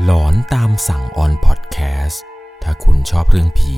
หลอนตามสั่งออนพอดแคสต์ถ้าคุณชอบเรื่องผี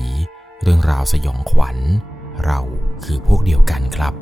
เรื่องราวสยองขวัญ เราคือพวกเดียวกันครับ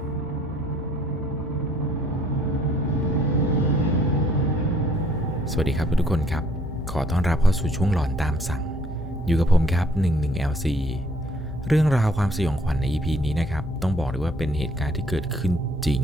สวัสดีครับทุกคนครับ ขอต้อนรับเข้าสู่ช่วงหลอนตามสั่ง อยู่กับผมครับ 11LC เรื่องราวความสยองขวัญใน EP นี้นะครับ ต้องบอกเลยว่าเป็นเหตุการณ์ที่เกิดขึ้นจริง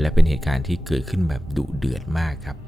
และเป็นเหตุการณ์ที่เกิดขึ้นแบบดุเดือดมากครับ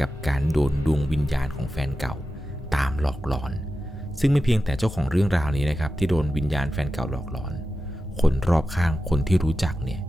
กับการโดนดวงวิญญาณของแฟนเก่า ตามหลอกหลอน ซึ่งไม่เพียงแต่เจ้าของเรื่องราวนี้นะครับ ที่โดนวิญญาณแฟนเก่าหลอกหลอน คนรอบข้างคนที่รู้จักเนี่ย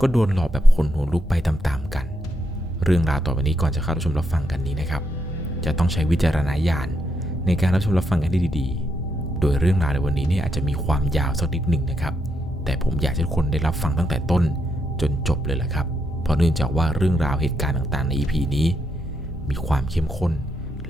ก็โดนหลอกแบบคนหัวลุกไปตามๆกัน เรื่องราวต่อไปนี้ก่อนจะเข้ารับชมรับฟังกันนี้นะครับ จะต้องใช้วิจารณญาณในการรับชมรับฟังกันให้ดีๆ โดยเรื่องราวในวันนี้เนี่ยอาจจะมีความยาวสักนิดหนึ่งนะครับ แต่ผมอยากให้ทุกคนได้รับฟังตั้งแต่ต้นจนจบเลยแหละครับ เพราะเนื่องจากว่าเรื่องราวเหตุการณ์ต่างๆใน EP นี้ มีความเข้มข้น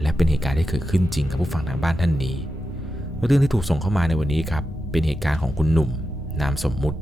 และเป็นเหตุการณ์ที่เกิดขึ้นจริงกับผู้ฟังทางบ้านท่านนี้ เรื่องที่ถูกส่งเข้ามาในวันนี้ครับเป็นเหตุการณ์ของคุณหนุ่ม นามสมมุติ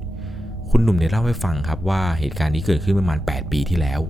คุณหนุ่มเนี่ยเล่าให้ฟังครับว่าเหตุการณ์นี้เกิดขึ้นประมาณ 8 ปีที่แล้ว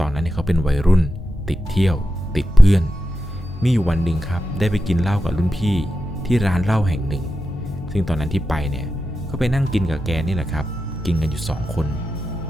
ตอนนั้นเนี่ยเขาเป็นวัยรุ่น ติดเที่ยว ติดเพื่อน มีอยู่วันหนึ่งครับได้ไปกินเหล้ากับรุ่นพี่ที่ร้านเหล้าแห่งหนึ่ง ซึ่งตอนนั้นที่ไปเนี่ยก็ไปนั่งกินกับแกนี่แหละครับ กินกันอยู่ 2 คน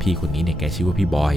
พี่คนนี้เนี่ยแกชื่อว่าพี่บอย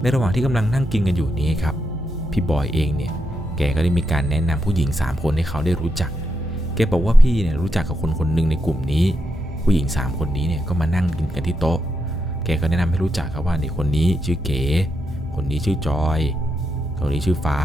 ในระหว่างที่กำลังนั่งกินกันอยู่นี้ครับ พี่บอยเองเนี่ย แกก็ได้มีการแนะนำผู้หญิง 3 คนให้เขาได้รู้จัก แกบอกว่าพี่เนี่ยรู้จักกับคนคนหนึ่งในกลุ่มนี้ ผู้หญิง 3 คนนี้เนี่ยก็มานั่งกินกันที่โต๊ะ แกก็แนะนำให้รู้จักครับว่าเด็กคนนี้ชื่อเก๋ คนนี้ชื่อจอย คนนี้ชื่อฟ้า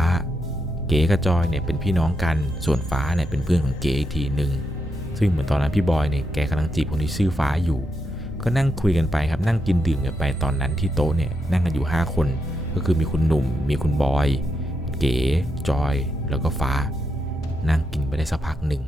เก๋กับจอยเนี่ยเป็นพี่น้องกัน ส่วนฟ้าเนี่ยเป็นเพื่อนของเก๋อีกทีหนึ่ง ซึ่งเหมือนตอนนั้นพี่บอยเนี่ยแกกำลังจีบคนที่ชื่อฟ้าอยู่ ก็นั่งคุยกันไปครับ นั่งกินดื่มกันไปตอนนั้นที่โต๊ะเนี่ยนั่งกันอยู่ 5 คน ก็คือมีคุณหนุ่ม มีคุณบอย เก๋จอย แล้วก็ฟ้า นั่งกินไปได้สักพักหนึ่ง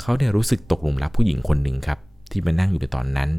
เขาเนี่ยรู้สึกตกหลุมรักผู้หญิงคนหนึ่งครับ ที่มานั่งอยู่ในตอนนั้น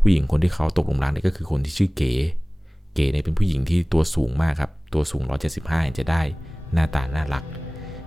ผู้หญิงคนที่เขาตกหลุมรักนี่ก็คือคนที่ชื่อเก๋ เก๋เนี่ยเป็นผู้หญิงที่ตัวสูงมากครับ ตัวสูง 175จะได้ หน้าตาน่ารัก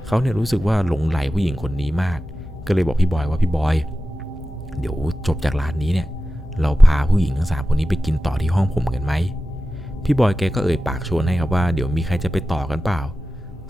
เขาเนี่ยรู้สึกว่าหลงไหลผู้หญิงคนนี้มาก ก็เลยบอกพี่บอยว่าพี่บอย เดี๋ยวจบจากร้านนี้เนี่ย เราพาผู้หญิงทั้งสามคนนี้ไปกินต่อที่ห้องผมกันไหมพี่บอยแกก็เอ่ยปากชวนให้ครับว่าเดี๋ยวมีใครจะไปต่อกันเปล่า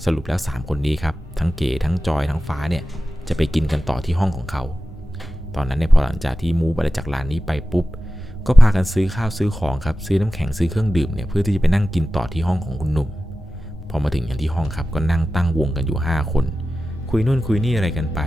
สรุปแล้ว 3 คนนี้ครับ ทั้งเก๋ทั้งจอยทั้งฟ้าเนี่ย จะไปกินกันต่อที่ห้องของเขา ตอนนั้นเนี่ยพอหลังจากที่มูฟไรจากร้านนี้ไปปุ๊บ ก็พากันซื้อข้าวซื้อของครับ ซื้อน้ำแข็งซื้อเครื่องดื่มเนี่ยเพื่อที่จะไปนั่งกินต่อที่ห้องของคุณหนุ่ม พอมาถึงอย่างที่ห้องครับก็นั่งตั้งวงกันอยู่ 5 คน คุยนู่นคุยนี่อะไรกันไป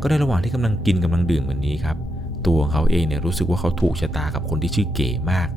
ก็ในระหว่างที่กำลังกินกำลังดื่มแบบนี้ครับตัวของเขาเองเนี่ยรู้สึกว่าเขาถูกชะตากับคนที่ชื่อเก๋มาก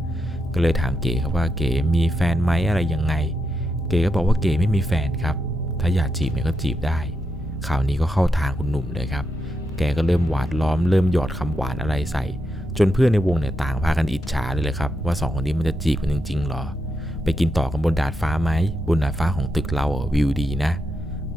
ก็เลยถามเก๋ครับว่าเก๋มีแฟนไหมอะไรยังไง เก๋ก็บอกว่าเก๋ไม่มีแฟนครับ ถ้าอยากจีบเนี่ยก็จีบได้ข่าวนี้ก็เข้าทางคุณหนุ่มเลยครับ แกก็เริ่มหวาดล้อมเริ่มหยอดคำหวานอะไรใส่ จนเพื่อนในวงเนี่ยต่างพากันอิจฉาเลยเลยครับ ว่าสองคนนี้มันจะจีบกันจริงๆหรอ ไปกินต่อกันบนดาดฟ้าไหมบนดาดฟ้าของตึกเราวิวดีนะ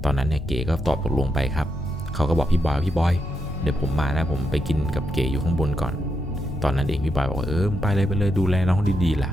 ตอนนั้นเนี่ยเก๋ก็ตอบตกลงไปครับ เขาก็บอกพี่บอยพี่บอยเดี๋ยวผมมานะผมไปกินกับเก๋อยู่ข้างบนก่อน ตอนนั้นเองพี่บอยบอกเออไปเลยไปเลยดูแลน้องดีๆล่ะ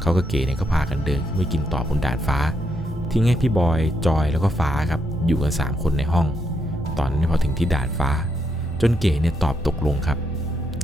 เขาก็เก๋เนี่ยก็พากันเดินขึ้นไปกินต่อบนดาดฟ้า ทิ้งให้พี่บอย จอยแล้วก็ฟ้าครับ อยู่กันสามคนในห้อง ตอนนั้นพอถึงที่ดาดฟ้า จนเก๋เนี่ยตอบตกลงครับ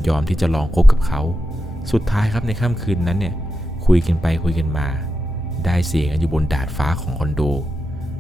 ยอมที่จะลองคบกับเขา สุดท้ายครับในค่ำคืนนั้นเนี่ย คุยกันไปคุยกันมา ได้เสียงกันอยู่บนดาดฟ้าของคอนโด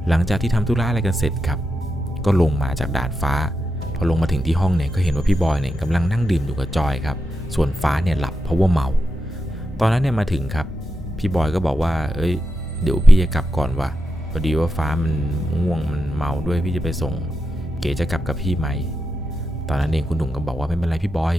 หลังจากที่ทำธุระอะไรกันเสร็จครับ ก็ลงมาจากดาดฟ้า พอลงมาถึงที่ห้องเนี่ยก็เห็นว่าพี่บอยเนี่ยกำลังนั่งดื่มอยู่กับจอยครับ ส่วนฟ้าเนี่ยหลับเพราะว่าเมา ตอนนั้นเนี่ยมาถึงครับ พี่บอยก็บอกว่า เอ้ย เดี๋ยวพี่จะกลับก่อนวะพอดีว่าฟ้ามันง่วงมันเมาด้วยพี่จะไปส่ง เก๋จะกลับกับพี่ไหม ตอนนั้นเองคุณหนุ่มก็บอกว่าไม่เป็นไรพี่บอย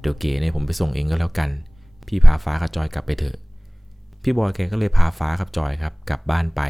เดี๋ยวเก๋เนี่ยผมไปส่งเองก็แล้วกัน พี่พาฟ้ากับจอยกลับไปเถอะ พี่บอยแกก็เลยพาฟ้ากับจอยครับกลับบ้านไป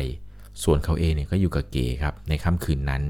ส่วนเขาเองเนี่ยก็อยู่กับเก๋ครับในค่ำคืนนั้น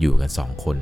อยู่กันสองคน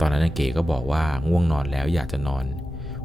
ตอนนั้นเก๋ก็บอกว่าง่วงนอนแล้วอยากจะนอน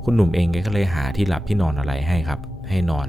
คุณหนุ่มเองแกก็เลยหาที่หลับที่นอนอะไรให้ครับ ให้นอน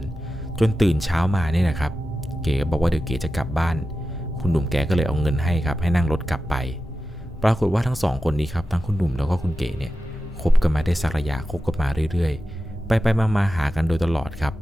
จนตื่นเช้ามาเนี่ยนะครับ เก๋ก็บอกว่าเดี๋ยวเก๋จะกลับบ้าน คุณหนุ่มแกก็เลยเอาเงินให้ครับ ให้นั่งรถกลับไป ปรากฏว่าทั้งสองคนนี้ครับทั้งคุณหนุ่มแล้วก็คุณเก๋เนี่ยคบกันมาได้สักระยะคบกันมาเรื่อยๆ ไปไปมามาหากันโดยตลอดครับ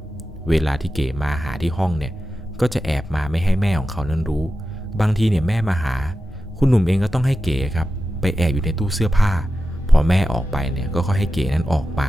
เวลาที่เก๋มาหาที่ห้องเนี่ย ก็จะแอบมาไม่ให้แม่ของเขานั้นรู้ บางทีเนี่ยแม่มาหา คุณหนุ่มเองก็ต้องให้เก๋ครับ ไปแอบอยู่ในตู้เสื้อผ้า พอแม่ออกไปเนี่ยก็ค่อยให้เก๋นั้นออกมา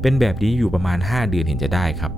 เป็นแบบนี้อยู่ประมาณ 5 เดือนเห็นจะได้ครับ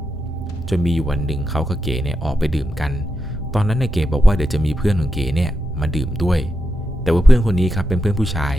จนมีอยู่วันหนึ่งเขากับเก๋เนี่ยออกไปดื่มกัน ตอนนั้นนายเก๋บอกว่าเดี๋ยวจะมีเพื่อนของเก๋เนี่ยมาดื่มด้วย แต่ว่าเพื่อนคนนี้ครับเป็นเพื่อนผู้ชาย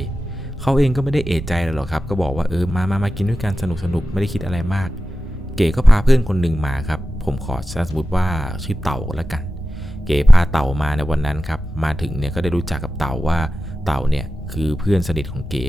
เขาเองก็ไม่ได้เอะใจอะไรหรอกครับ ก็บอกว่าเออมามามากินด้วยกันสนุกสนุกไม่ได้คิดอะไรมาก เก๋ก็พาเพื่อนคนหนึ่งมาครับ ผมขอสมมติว่าชื่อเต่าแล้วกัน เก๋พาเต่ามาในวันนั้นครับ มาถึงเนี่ยก็ได้รู้จักกับเต่าว่าเต่าเนี่ยคือเพื่อนสนิทของเก๋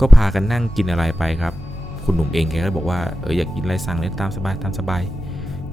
ก็พากันนั่งกินอะไรไปครับ คุณหนุ่มเองแกก็บอกว่าเอออยากกินอะไรสั่งเลยตามสบายตามสบาย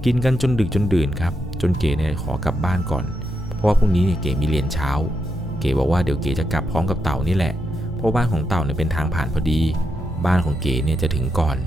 กินกันจนดึกจนดื่นครับ จนเก๋เนี่ยขอกลับบ้านก่อน เพราะว่าพรุ่งนี้เนี่ยเก๋มีเรียนเช้า เก๋บอกว่าเดี๋ยวเก๋จะกลับพร้อมกับเต่านี่แหละ เพราะบ้านของเต่าเนี่ยเป็นทางผ่านพอดี บ้านของเก๋เนี่ยจะถึงก่อน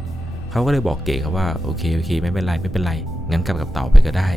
เขาก็เลยบอกเก๋ครับว่าโอเคโอเค ไม่เป็นไรไม่เป็นไร งั้นกลับกับเต่าไปก็ได้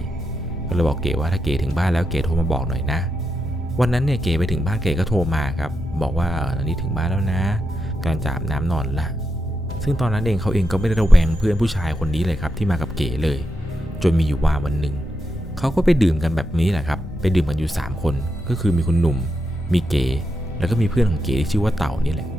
ก็เลยบอกเก๋ว่าถ้าเก๋ถึงบ้านแล้วเก๋โทรมาบอกหน่อยนะ วันนั้นเนี่ยเก๋ไปถึงบ้านเก๋ก็โทรมาครับ บอกว่าตอนนี้ถึงบ้านแล้วนะกำลังจะอาบน้ำนอนละซึ่งตอนนั้นเองเขาเองก็ไม่ได้ระแวงเพื่อนผู้ชายคนนี้เลยครับที่มากับเก๋เลย จนมีอยู่ว่าวันหนึ่งเขาก็ไปดื่มกันแบบนี้แหละครับ ไปดื่มกันอยู่ 3 คน ก็คือมีคุณหนุ่ม มีเก๋ แล้วก็มีเพื่อนของเก๋ที่ชื่อว่าเต่านี่แหละ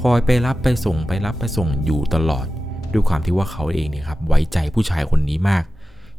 คอยไปรับไปส่งไปรับไปส่งอยู่ตลอด ด้วยความที่ว่าเขาเองเนี่ยครับไว้ใจผู้ชายคนนี้มาก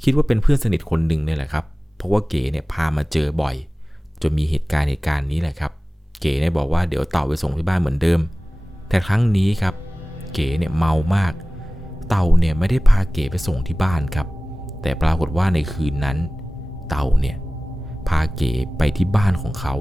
คิดว่าเป็นเพื่อนสนิทคนหนึ่งเนี่ยแหละครับ เพราะว่าเก๋เนี่ยพามาเจอบ่อย จนมีเหตุการณ์เหตุการณ์นี้แหละครับ เก๋เนี่ยบอกว่าเดี๋ยวเต่าไปส่งที่บ้านเหมือนเดิม แต่ครั้งนี้ครับ เก๋เนี่ยเมามาก เต่าเนี่ยไม่ได้พาเก๋ไปส่งที่บ้านครับ แต่ปรากฏว่าในคืนนั้น เต่าเนี่ย พาเก๋ไปที่บ้านของเขา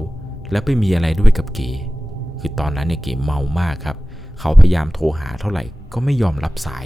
แล้วไปมีอะไรด้วยกับเก๋คือตอนนั้นเนี่ยเก๋เมามากครับ เขาพยายามโทรหาเท่าไหร่ก็ไม่ยอมรับสาย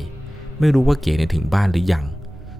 ไม่รู้ว่าเก๋เนี่ยถึงบ้านหรือยัง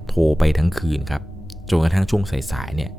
โทรไปทั้งคืนครับจนกระทั่งช่วงสายๆเนี่ย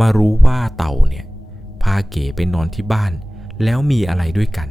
มารู้ว่าเต่าเนี่ยพาเก๋ไปนอนที่บ้าน แล้วมีอะไรด้วยกัน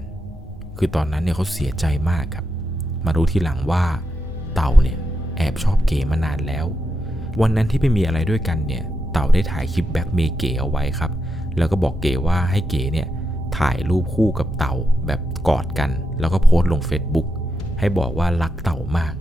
คือตอนนั้นเนี่ยเขาเสียใจมากครับ มารู้ทีหลังว่า เต่าเนี่ยแอบชอบเก๋มานานแล้ว วันนั้นที่ไปมีอะไรด้วยกันเนี่ย เต่าได้ถ่ายคลิปแบ็กเมย์เก๋เอาไว้ครับ แล้วก็บอกเก๋ว่าให้เก๋เนี่ยถ่ายรูปคู่กับเต่าแบบกอดกัน แล้วก็โพสต์ลง Facebook ให้บอกว่ารักเต่ามาก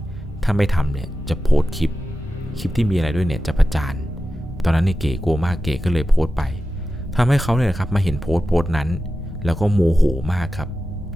ถ้าไม่ทำเนี่ยจะโพสต์คลิป คลิปที่มีอะไรด้วยเนี่ยจะประจาน ตอนนั้นเนี่ยเก๋กลัวมากเก๋ก็เลยโพสต์ไปทำให้เขาเนี่ยครับมาเห็นโพสต์โพสต์นั้น แล้วก็โมโหมากครับ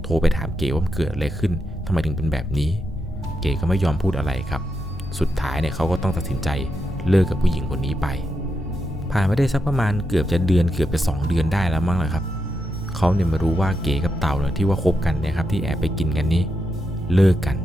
โทรไปถามเก๋ว่ามันเกิดอะไรขึ้นทำไมถึงเป็นแบบนี้ เก๋ก็ไม่ยอมพูดอะไรครับ สุดท้ายเนี่ยเขาก็ต้องตัดสินใจ เลิกกับผู้หญิงคนนี้ไป ผ่านไปได้สักประมาณเกือบจะเดือนเกือบจะสองเดือนได้แล้วมั้งแหละครับเขาเนี่ยมารู้ว่าเก๋กับเต่าเนี่ยที่ว่าคบกันเนี่ยครับที่แอบไปกินกันนี้เลิกกัน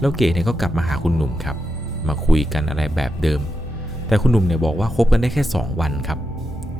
แล้วเก๋เนี่ยก็กลับมาหาคุณหนุ่มครับ มาคุยกันอะไรแบบเดิม แต่คุณหนุ่มเนี่ยบอกว่าคบกันได้แค่ 2 วันครับ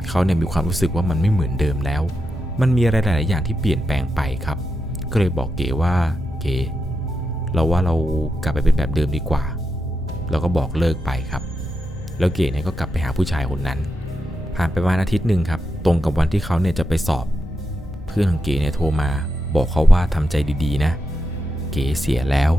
เขาเนี่ยมีความรู้สึกว่ามันไม่เหมือนเดิมแล้ว มันมีอะไรหลาย ๆ อย่างที่เปลี่ยนแปลงไปครับ ก็เลยบอกเก๋ว่าเก๋เราว่าเรากลับไปเป็นแบบเดิมดีกว่าแล้วก็บอกเลิกไปครับ แล้วเก๋เนี่ยก็กลับไปหาผู้ชายคนนั้น ผ่านไปประมาณอาทิตย์หนึ่งครับ ตรงกับวันที่เขาเนี่ยจะไปสอบ เพื่อนของเก๋เนี่ยโทรมา บอกเขาว่าทำใจดีๆนะ เก๋เสียแล้ว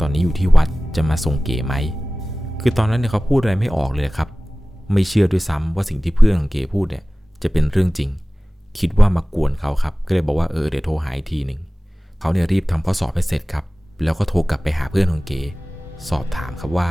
ตอนนี้อยู่ที่วัดจะมาส่งเก๋ไหม คือตอนนั้นเนี่ยเขาพูดอะไรไม่ออกเลยครับ ไม่เชื่อด้วยซ้ำว่าสิ่งที่เพื่อนของเก๋พูดเนี่ยจะเป็นเรื่องจริง คิดว่ามากวนเขาครับ ก็เลยบอกว่าเออเดี๋ยวโทรหาอีกทีหนึ่งเขาเนี่ยรีบทำข้อสอบให้เสร็จครับ แล้วก็โทรกลับไปหาเพื่อนของเก๋สอบถามครับว่า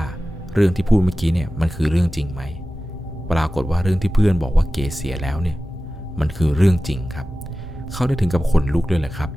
เรื่องที่พูดเมื่อกี้เนี่ยมันคือเรื่องจริงไหมปรากฏว่าเรื่องที่เพื่อนบอกว่าเก๋เสียแล้วเนี่ยมันคือเรื่องจริงครับ เขาได้ถึงกับขนลุกเลยแหละครับ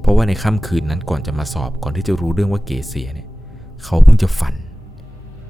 เพราะว่าในค่ำคืนนั้นก่อนจะมาสอบก่อนที่จะรู้เรื่องว่าเก๋เสียเนี่ยเขาเพิ่งจะฝัน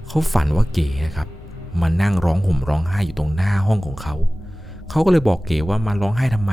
เขาฝันว่าเก๋นะครับมานั่งร้องห่มร้องไห้อยู่ตรงหน้าห้องของเขา เขาก็เลยบอกเก๋ว่ามาร้องไห้ทำไม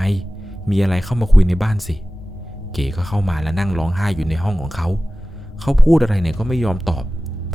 มีอะไรเข้ามาคุยในบ้านสิ เก๋ก็เข้ามาแล้วนั่งร้องไห้อยู่ในห้องของเขา เขาพูดอะไรเนี่ยก็ไม่ยอมตอบ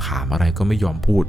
ถามอะไรก็ไม่ยอมพูด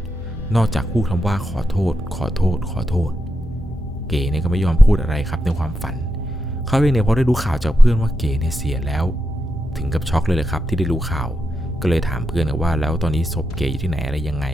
นอกจากพูดคำว่าขอโทษ ขอโทษ ขอโทษ เก๋เนี่ยก็ไม่ยอมพูดอะไรครับในความฝัน เขาเองเนี่ยพอได้รู้ข่าวจากเพื่อนว่าเก๋เนี่ยเสียแล้ว ถึงกับช็อกเลยเลยครับที่ได้รู้ข่าว ก็เลยถามเพื่อนว่าแล้วตอนนี้ศพเก๋อยู่ที่ไหนอะไรยังไง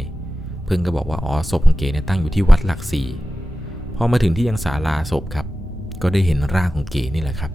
เพื่อนก็บอกว่าอ๋อศพของเก๋เนี่ยตั้งอยู่ที่วัดหลักสี่พอมาถึงที่ยังศาลาศพครับ ก็ได้เห็นร่างของเก๋นี่แหละครับ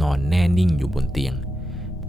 นอนแน่นิ่งอยู่บนเตียง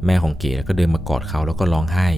แม่ของเก๋ก็เดินมากอดเขาแล้วก็ร้องไห้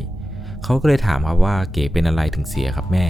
เขาก็เลยถามครับว่าเก๋เป็นอะไรถึงเสียครับแม่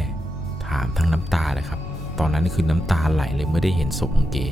ถามทั้งน้ำตาเลยครับ ตอนนั้นคือน้ำตาไหลเลยเมื่อได้เห็นศพของเก๋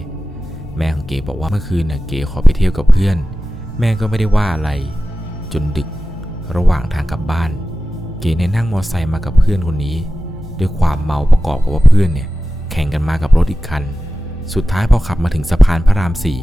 แม่ของเก๋บอกว่าเมื่อคืนน่ะเก๋ขอไปเที่ยวกับเพื่อน แม่ก็ไม่ได้ว่าอะไร จนดึกระหว่างทางกลับบ้าน เก๋เนี่ยนั่งมอไซค์มากับเพื่อนคนนี้ ด้วยความเมาประกอบกับว่าเพื่อนเนี่ยแข่งกันมากับรถอีกคัน สุดท้ายพอขับมาถึงสะพานพระรามสี่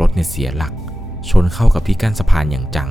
รถเนี่ยเสียหลัก ชนเข้ากับที่กั้นสะพานอย่างจัง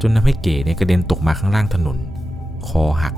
จนทำให้เก๋เนี่ยกระเด็นตกมาข้างล่างถนน คอหัก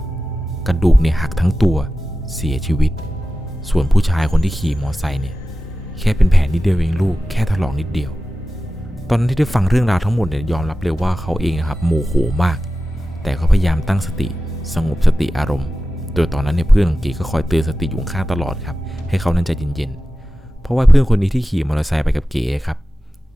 กระดูกเนี่ยหักทั้งตัวเสียชีวิต ส่วนผู้ชายคนที่ขี่มอไซค์เนี่ย แค่เป็นแผลนิดเดียวเองลูกแค่ถลอกนิดเดียว ตอนนั้นที่ได้ฟังเรื่องราวทั้งหมดเนี่ยยอมรับเลยว่าเขาเองนะครับโมโหมาก แต่เขาพยายามตั้งสติสงบสติอารมณ์ โดยตอนนั้นเนี่ยเพื่อนของเก๋ก็คอยเตือนสติอยู่ข้างตลอดครับ ให้เขานั้นใจเย็นๆ เพราะว่าเพื่อนคนนี้ที่ขี่มอเตอร์ไซค์ไปกับเก๋ครับ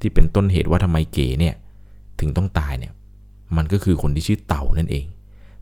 ที่เป็นต้นเหตุว่าทำไมเก๋เนี่ยถึงต้องตายเนี่ยมันก็คือคนที่ชื่อเต่านั่นเอง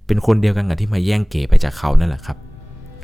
เป็นคนเดียวกันกับที่มาแย่งเก๋ไปจากเขานั่นแหละครับ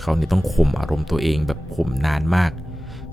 เขาเนี่ยต้องข่มอารมณ์ตัวเองแบบข่มนานมาก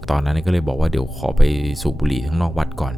ตอนนั้นก็เลยบอกว่าเดี๋ยวขอไปสูบบุหรี่ข้างนอกวัดก่อน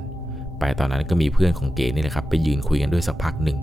ไปตอนนั้นก็มีเพื่อนของเก๋นี่แหละครับ ไปยืนคุยกันด้วยสักพักหนึ่ง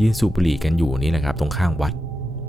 ยืนสูบบุหรี่กันอยู่นี่แหละครับ ตรงข้างวัด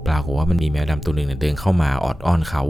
ปรากฏว่ามันมีแมวดำตัวหนึ่งเดินเข้ามาออดอ้อนเขา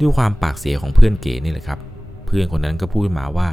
ด้วยความปากเสียของเพื่อนเก๋นี่แหละครับ เพื่อนคนนั้นก็พูดมาว่า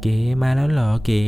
เก๋มาแล้วเหรอเก๋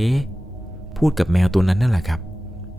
พูดกับแมวตัวนั้นนั่นแหละครับ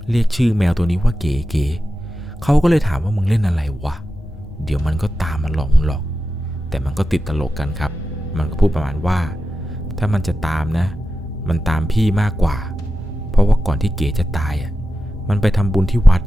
เรียกชื่อแมวตัวนี้ว่าเก๋เก๋ เขาก็เลยถามว่ามึงเล่นอะไรวะ เดี๋ยวมันก็ตามมาหลอกมึงหรอก แต่มันก็ติดตลกกันครับ มันก็พูดประมาณว่า ถ้ามันจะตามนะ มันตามพี่มากกว่า เพราะว่าก่อนที่เก๋จะตายอะ มันไปทำบุญที่วัด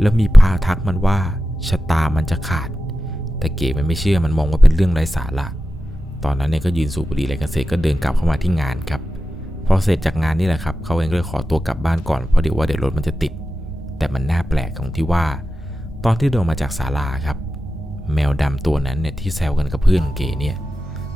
แล้วมีพาทักมันว่าชะตามันจะขาด แต่เก๋มันไม่เชื่อ มันมองว่าเป็นเรื่องไร้สาระ ตอนนั้นเนี่ยก็ยืนสูบบุหรี่อะไรกันเสร็จก็เดินกลับเข้ามาที่งานครับ พอเสร็จจากงานนี่แหละครับ เขาเองก็เลยขอตัวกลับบ้านก่อน เพราะเดี๋ยวว่าเดี๋ยวรถมันจะติด แต่มันน่าแปลกตรงที่ว่า ตอนที่เดินมาจากศาลาครับ แมวดำตัวนั้นเนี่ยที่แซวกันกับเพื่อนของเก๋เนี่ย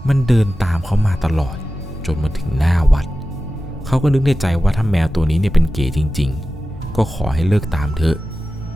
มันเดินตามเขามาตลอด จนมาถึงหน้าวัด เขาก็นึกในใจว่าถ้าแมวตัวนี้เนี่ยเป็นเก๋จริง ๆ ก็ขอให้เลิกตามเถอะ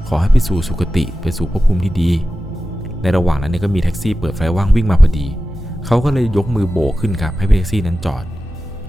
ขอให้ไปสู่สุคติไปสู่ภพภูมิที่ดี ในระหว่างนั้นเนี่ยก็มีแท็กซี่เปิดไฟว่างวิ่งมาพอดี เขาก็เลยยกมือโบกขึ้นครับให้พี่แท็กซี่นั้นจอด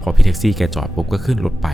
พอพี่แท็กซี่แกจอดปุ๊บก็ขึ้นรถไป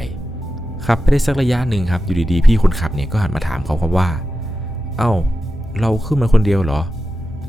ขับไปได้สักระยะหนึ่งครับอยู่ดีๆพี่คนขับเนี่ยก็หันมาถามเขาครับว่า เอ้า เราขึ้นมาคนเดียวเหรอ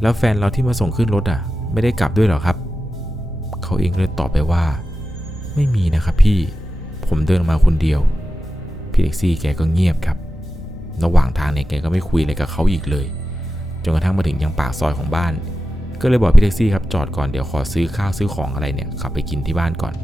แล้วแฟนเราที่มาส่งขึ้นรถอะ ไม่ได้กลับด้วยเหรอครับ เขาเองเลยตอบไปว่า ไม่มีนะครับพี่ ผมเดินมาคนเดียว พี่แท็กซี่แกก็เงียบครับ ระหว่างทางเนี่ยแกก็ไม่คุยอะไรกับเขาอีกเลย จนกระทั่งมาถึงยังปากซอยของบ้าน ก็เลยบอกพี่แท็กซี่ครับจอดก่อนเดี๋ยวขอซื้อข้าวซื้อของอะไรเนี่ยขับไปกินที่บ้านก่อน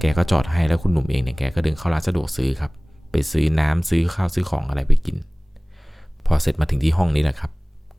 แกก็จอดให้แล้วคุณหนุ่มเองเนี่ยแกก็เดินเข้าร้านสะดวกซื้อครับ ไปซื้อน้ำซื้อข้าวซื้อของอะไรไปกินพอเสร็จมาถึงที่ห้องนี้แหละครับ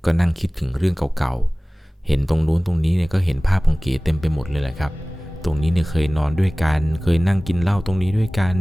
ก็นั่งคิดถึงเรื่องเก่าๆ เห็นตรงนู้นตรงนี้เนี่ยก็เห็นภาพของเก๋เต็มไปหมดเลยแหละครับ ตรงนี้เนี่ยเคยนอนด้วยกัน เคยนั่งกินเหล้าตรงนี้ด้วยกัน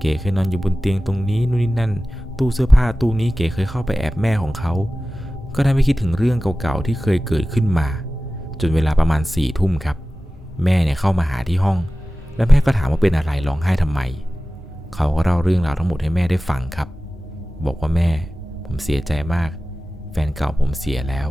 เก๋เคยนอนอยู่บนเตียงตรงนี้นู่นนี่นั่น ตู้เสื้อผ้าตู้นี้เก๋เคยเข้าไปแอบแม่ของเขา ก็ได้ไปคิดถึงเรื่องเก่าๆที่เคยเกิดขึ้นมา จนเวลาประมาณสี่ทุ่มครับ แม่เนี่ยเข้ามาหาที่ห้อง แล้วแม่ก็ถามว่าเป็นอะไรร้องไห้ทำไม เขาก็เล่าเรื่องราวทั้งหมดให้แม่ได้ฟังครับ บอกว่าแม่ ผมเสียใจมาก แฟนเก่าผมเสียแล้ว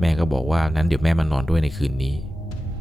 แม่ก็บอกว่านั้นเดี๋ยวแม่มานอนด้วยในคืนนี้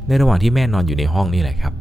ในระหว่างที่แม่นอนอยู่ในห้องนี่แหละครับ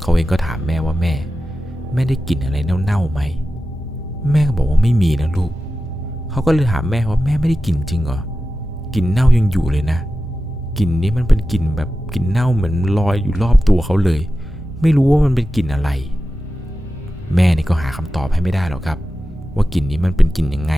เขาเองก็ถามแม่ว่าแม่ แม่ได้กลิ่นอะไรเน่าๆไหม แม่ก็บอกว่าไม่มีนะลูก เขาก็เลยถามแม่ว่าแม่ไม่ได้กลิ่นจริงเหรอกลิ่นเน่ายังอยู่เลยนะกลิ่นนี้มันเป็นกลิ่นแบบกลิ่นเน่าเหมือนลอยอยู่รอบตัวเขาเลย ไม่รู้ว่ามันเป็นกลิ่นอะไร แม่นี่ก็หาคำตอบให้ไม่ได้หรอกครับ ว่ากลิ่นนี้มันเป็นกลิ่นยังไง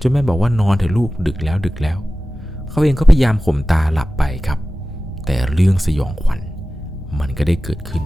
จนแม่บอกว่านอนเถอะลูกดึกแล้วดึกแล้ว เขาเองก็พยายามข่มตาหลับไปครับ แต่เรื่องสยองขวัญมันก็ได้เกิดขึ้น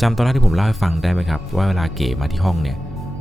จำตอนแรกที่ผมเล่าให้ฟังได้ไหมครับ ว่าเวลาเก๋มาที่ห้องเนี่ย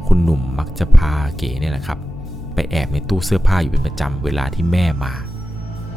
คุณหนุ่มมักจะพาเก๋เนี่ยนะครับ ไปแอบในตู้เสื้อผ้าอยู่เป็นประจำเวลาที่แม่มา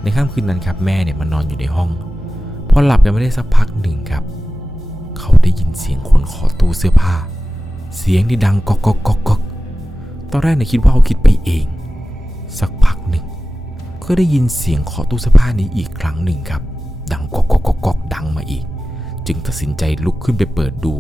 ในค่ำคืนนั้นครับแม่เนี่ยมานอนอยู่ในห้องพอหลับกันไม่ได้สักพักหนึ่งครับ เขาได้ยินเสียงคนขอตู้เสื้อผ้า เสียงที่ดังก๊อกก๊อกก๊อกก๊อกตอนแรกเนี่ยคิดว่าเขาคิดไปเอง สักพักหนึ่ง ก็ได้ยินเสียงขอตู้เสื้อผ้านี้อีกครั้งหนึ่งครับ ดังก๊อกก๊อกก๊อกดังมาอีก จึงตัดสินใจลุกขึ้นไปเปิดดู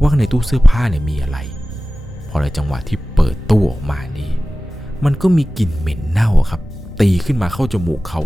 ว่าในตู้เสื้อผ้าเนี่ยมีอะไร พอในจังหวะที่เปิดตู้ออกมานี่มันก็มีกลิ่นเหม็นเน่าครับ ตีขึ้นมาเข้าจมูกเขา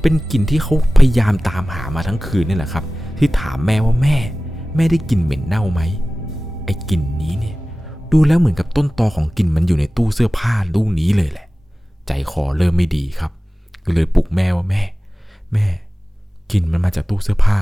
เป็นกลิ่นที่เขาพยายามตามหามาทั้งคืนนี่แหละครับ ที่ถามแม่ว่าแม่ แม่ได้กลิ่นเหม็นเน่าไหมไอ้กลิ่นนี้เนี่ย ดูแล้วเหมือนกับต้นตอของกลิ่นมันอยู่ในตู้เสื้อผ้าลูกนี้เลยแหละ ใจคอเริ่มไม่ดีครับก็เลยปลุกแม่ว่าแม่ แม่กลิ่นมันมาจากตู้เสื้อผ้า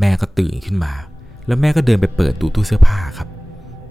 แม่ก็ตื่นขึ้นมา แล้วแม่ก็เดินไปเปิดตู้ตู้เสื้อผ้าครับ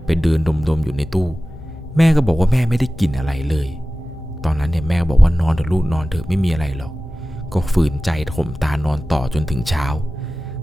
ไปเดินดมๆอยู่ในตู้ แม่ก็บอกว่าแม่ไม่ได้กลิ่นอะไรเลย ตอนนั้นเนี่ยแม่บอกว่านอนเถอะลูกนอนเถอะไม่มีอะไรหรอก ก็ฝืนใจข่มตานอนต่อจนถึงเช้า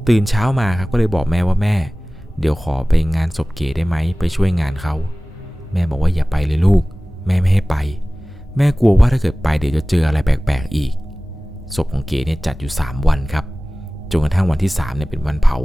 ตื่นเช้ามาครับก็เลยบอกแม่ว่าแม่ เดี๋ยวขอไปงานศพเก๋ได้ไหมไปช่วยงานเขา แม่บอกว่าอย่าไปเลยลูก แม่ไม่ให้ไป แม่กลัวว่าถ้าเกิดไปเดี๋ยวจะเจออะไรแปลกๆอีก ศพของเก๋เนี่ยจัดอยู่ 3 วันครับ จนกระทั่งวันที่3เนี่ยเป็นวันเผา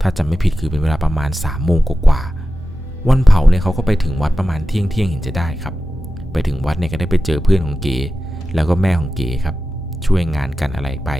ถ้าจำไม่ผิดคือเป็นเวลาประมาณ3ามโมงกว่าๆวันเผาเนี่ยเขาก็ไปถึงวัดประมาณเที่ยงเที่ยงเห็นจะได้ครับ ไปถึงวัดเนี่ยก็ได้ไปเจอเพื่อนของเก๋แล้วก็แม่ของเก๋ครับ ช่วยงานกันอะไรไป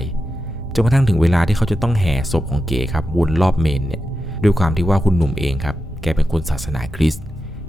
จนกระทั่งถึงเวลาที่เขาจะต้องแห่ศพของเก๋ครับวนรอบเมนเนี่ย ด้วยความที่ว่าคุณหนุ่มเองครับ แกเป็นคนศาสนาคริสต์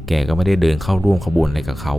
แกก็ไม่ได้เดินเข้าร่วมขบวนอะไรกับเขา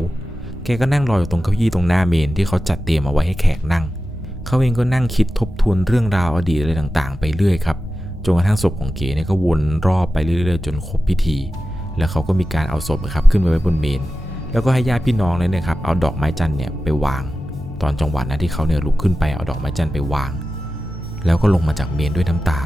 แกก็นั่งรออยู่ตรงเก้าอี้ตรงหน้าเมนที่เขาจัดเตรียมเอาไว้ให้แขกนั่ง เขาเองก็นั่งคิดทบทวนเรื่องราวอดีตอะไรต่างๆ ไปเรื่อยครับ จนกระทั่งศพของเก๋เนี่ยก็วนรอบไปเรื่อยๆ จนครบพิธี แล้วเขาก็มีการเอาศพครับขึ้นไปไว้บนเมน แล้วก็ให้ญาติพี่น้องเลยนะครับเอาดอกไม้จันทร์เนี่ยไปวาง ตอนจังหวะนั้นที่เขาเนี่ยลุกขึ้นไปเอาดอกไม้จันทร์ไปวาง แล้วก็ลงมาจากเมนด้วยน้ำตา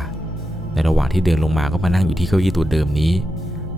ในระหว่างที่เดินลงมาก็มานั่งอยู่ที่เก้าอี้ตัวเดิมนี้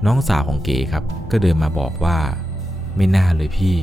น้องสาวของเก๋ครับก็เดินมาบอกว่า ไม่น่าเลยพี่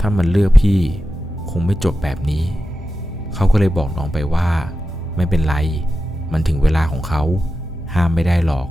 ถ้ามันเลือกพี่ คงไม่จบแบบนี้ เขาก็เลยบอกน้องไปว่า ไม่เป็นไร มันถึงเวลาของเขา ห้ามไม่ได้หรอก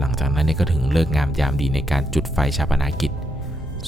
หลังจากนั้นเนี่ยก็ถึงเลิกงามยามดีในการจุดไฟชาปนากิจ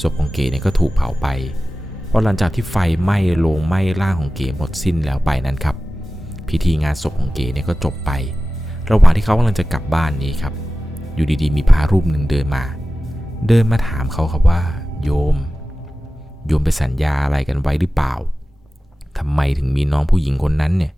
ศพของเก๋เนี่ยก็ถูกเผาไปพอหลังจากที่ไฟไหม้โลงไหม้ร่างของเก๋หมดสิ้นแล้วไปนั้นครับ พิธีงานศพของเก๋เนี่ยก็จบไประหว่างที่เขากำลังจะกลับบ้านนี้ครับ อยู่ดีๆ มีพระรูปหนึ่งเดินมา เดินมาถามเขาครับว่า โยม โยมไปสัญญาอะไรกันไว้หรือเปล่าทำไมถึงมีน้องผู้หญิงคนนั้นเนี่ย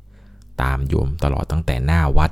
ตามโยมตลอดตั้งแต่หน้าวัด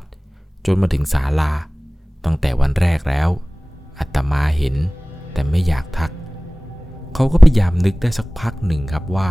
จนมาถึงศาลา ตั้งแต่วันแรกแล้ว อัตมาเห็น แต่ไม่อยากทัก เขาก็พยายามนึกได้สักพักหนึ่งครับว่า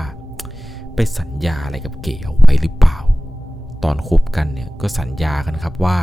ไปสัญญาอะไรกับเก๋เอาไว้หรือเปล่า ตอนคบกันเนี่ยก็สัญญากันครับว่า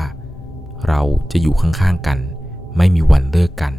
เราจะอยู่ข้างๆกัน ไม่มีวันเลิกกัน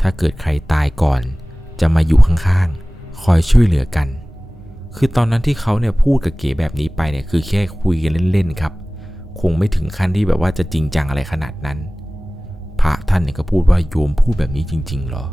ถ้าเกิดใครตายก่อน จะมาอยู่ข้างๆ คอยช่วยเหลือกัน คือตอนนั้นที่เขาเนี่ยพูดกับเก๋แบบนี้ไปเนี่ยคือแค่คุยกันเล่นๆครับ คงไม่ถึงขั้นที่แบบว่าจะจริงจังอะไรขนาดนั้น พระท่านเนี่ยก็พูดว่าโยมพูดแบบนี้จริง ๆ เหรอ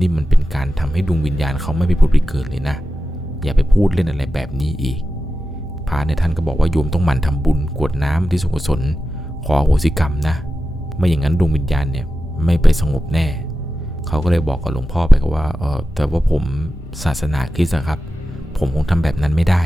นี่มันเป็นการทำให้ดวงวิญญาณเขาไม่ไปผุดไปเกิดเลยนะ อย่าไปพูดเล่นอะไรแบบนี้อีก พระในท่านก็บอกว่าโยมต้องหมั่นทำบุญกวดน้ำที่สุกุศลขออโหสิกรรมนะ ไม่อย่างนั้นดวงวิญญาณเนี่ยไม่ไปสงบแน่ เขาก็เลยบอกกับหลวงพ่อไปก็ว่าเออแต่ว่าผมศาสนาคริสต์ครับ ผมคงทำแบบนั้นไม่ได้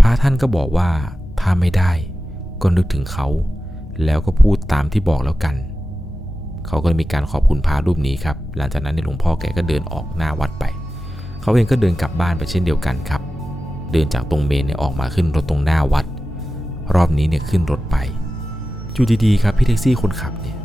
พระท่านก็บอกว่าถ้าไม่ได้ ก็นึกถึงเขา แล้วก็พูดตามที่บอกแล้วกัน เขาก็เลยมีการขอบคุณพระรูปนี้ครับ หลังจากนั้นในหลวงพ่อแกก็เดินออกหน้าวัดไป เขาเองก็เดินกลับบ้านไปเช่นเดียวกันครับ เดินจากตรงเมนเนี่ยออกมาขึ้นรถตรงหน้าวัด รอบนี้เนี่ยขึ้นรถไปอยู่ดีๆครับพี่แท็กซี่คนขับเนี่ย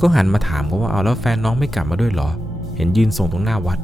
ก็หันมาถามเขาว่าเอาแล้วแฟนน้องไม่กลับมาด้วยเหรอ เห็นยืนส่งตรงหน้าวัด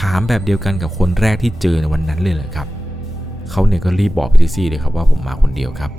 ถามแบบเดียวกันกับคนแรกที่เจอในวันนั้นเลยเลยครับ เขาเนี่ยก็รีบบอกพี่แท็กซี่เลยครับว่าผมมาคนเดียวครับ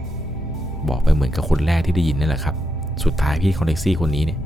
บอกไปเหมือนกับคนแรกที่ได้ยินนั่นแหละครับ สุดท้ายพี่คอนแท็กซี่คนนี้เนี่ย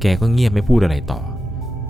แกก็เงียบไม่พูดอะไรต่อ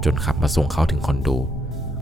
จนขับมาส่งเขาถึงคอนโด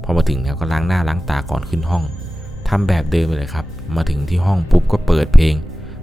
พอมาถึงเนี่ยก็ล้างหน้าล้างตาก่อนขึ้นห้องทำแบบเดิมเลยครับ มาถึงที่ห้องปุ๊บก็เปิดเพลง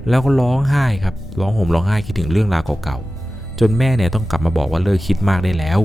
แล้วก็ร้องไห้ครับ ร้องห่มร้องไห้คิดถึงเรื่องราวเก่าๆ จนแม่เนี่ยต้องกลับมาบอกว่าเลิกคิดมากได้แล้ว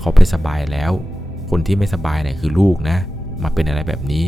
เขาไปสบายแล้ว คนที่ไม่สบายเนี่ยคือลูกนะ มาเป็นอะไรแบบนี้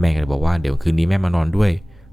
แม่ก็เลยบอกว่าเดี๋ยวคืนนี้แม่มานอนด้วย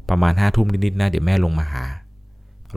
ประมาณห้าทุ่มนิดๆนะเดี๋ยวแม่ลงมาหา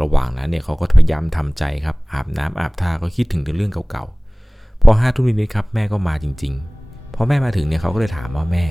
ระหว่างนั้นเนี่ยเขาก็พยายามทำใจครับอาบน้ำอาบท่าก็คิดถึงเรื่องเก่าๆพอห้าทุ่มนิดๆครับแม่ก็มาจริงๆพอแม่มาถึงเนี่ยเขาก็เลยถามว่าแม่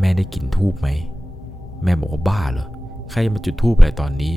แม่ได้กลิ่นทูบไหมแม่บอกว่าบ้าเหรอใครมาจุดทูบอะไรตอนนี้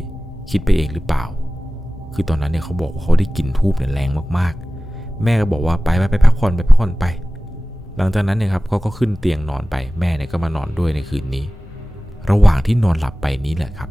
คิดไปเองหรือเปล่า คือตอนนั้นเนี่ยเขาบอกว่าเขาได้กลิ่นทูบเนี่ยแรงมากๆ แม่ก็บอกว่าไปไปไปพักผ่อนไปพักผ่อนไป หลังจากนั้นเนี่ยครับเขาก็ขึ้นเตียงนอนไป แม่เนี่ยก็มานอนด้วยในคืนนี้ ระหว่างที่นอนหลับไปนี้แหละครับ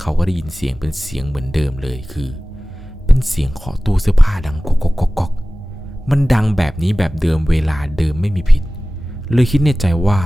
เขาก็ได้ยินเสียงเป็นเสียงเหมือนเดิมเลยคือ เป็นเสียงเคาะตู้เสื้อผ้าดังก๊กก๊อกก๊อกก๊อกมันดังแบบนี้แบบเดิมเวลาเดิมไม่มีผิด เลยคิดในใจว่า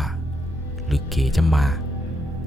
หรือเก๋จะมา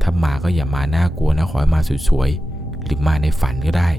ถ้ามาก็อย่ามาน่ากลัวนะขอให้มาสวยๆ หรือมาในฝันก็ได้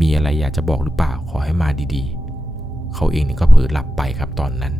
มีอะไรอยากจะบอกหรือเปล่าขอให้มาดีๆ เขาเองเนี่ยก็เผลอหลับไปครับตอนนั้น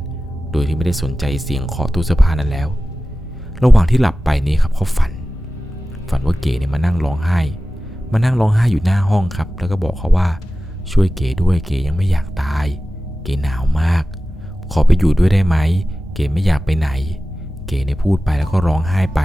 โดยที่ไม่ได้สนใจเสียงเคาะตู้เสื้อผ้านั้นแล้ว ระหว่างที่หลับไปนี่ครับเขาฝัน ฝันว่าเก๋เนี่ยมานั่งร้องไห้ มานั่งร้องไห้อยู่หน้าห้องครับ แล้วก็บอกเขาว่าช่วยเก๋ด้วยเก๋ยังไม่อยากตาย เก๋หนาวมาก ขอไปอยู่ด้วยได้ไหม เก๋ไม่อยากไปไหน เก๋เนี่ยพูดไปแล้วก็ร้องไห้ไป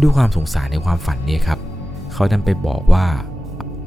ด้วยความสงสารในความฝันนี้ครับ เขาดันไปบอกว่า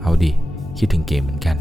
เอาดิ คิดถึงเก๋เหมือนกัน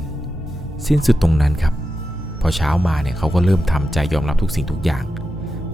สิ้นสุดตรงนั้นครับ พอเช้ามาเนี่ยเขาก็เริ่มทำใจยอมรับทุกสิ่งทุกอย่าง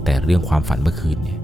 แต่เรื่องความฝันเมื่อคืนเนี่ย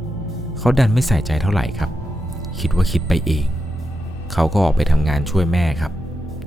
เขาดันไม่ใส่ใจเท่าไหร่ครับ คิดว่าคิดไปเอง เขาก็ออกไปทำงานช่วยแม่ครับ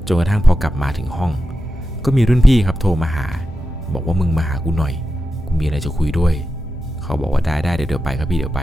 จนกระทั่งพอกลับมาถึงห้อง ก็มีรุ่นพี่ครับโทรมาหา บอกว่ามึงมาหากูหน่อย กูมีอะไรจะคุยด้วย เขาบอกว่าได้ได้เดี๋ยวเดี๋ยวไปครับพี่เดี๋ยวไป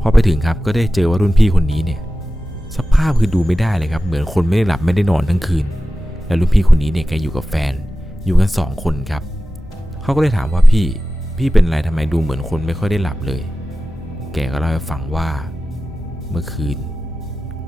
พอไปถึงครับก็ได้เจอว่ารุ่นพี่คนนี้เนี่ย สภาพคือดูไม่ได้เลยครับ เหมือนคนไม่ได้หลับไม่ได้นอนทั้งคืน แล้วรุ่นพี่คนนี้เนี่ยแกอยู่กับแฟน อยู่กันสองคนครับ เขาก็เลยถามว่าพี่ พี่เป็นอะไรทำไมดูเหมือนคนไม่ค่อยได้หลับเลย แกก็เล่าให้ฟังว่า เมื่อคืน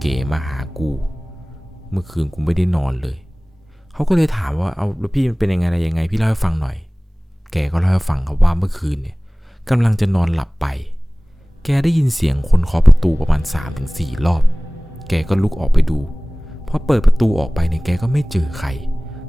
เก๋มาหากู เมื่อคืนกูไม่ได้นอนเลย เขาก็เลยถามว่า เอาแล้วพี่มันเป็นยังไงอะไรยังไง พี่เล่าให้ฟังหน่อย แกก็เล่าให้ฟังครับว่าเมื่อคืนเนี่ยกำลังจะนอนหลับไป แกได้ยินเสียงคนเคาะประตูประมาณ3-4รอบ แกก็ลุกออกไปดูพอเปิดประตูออกไปเนี่ยแกก็ไม่เจอใคร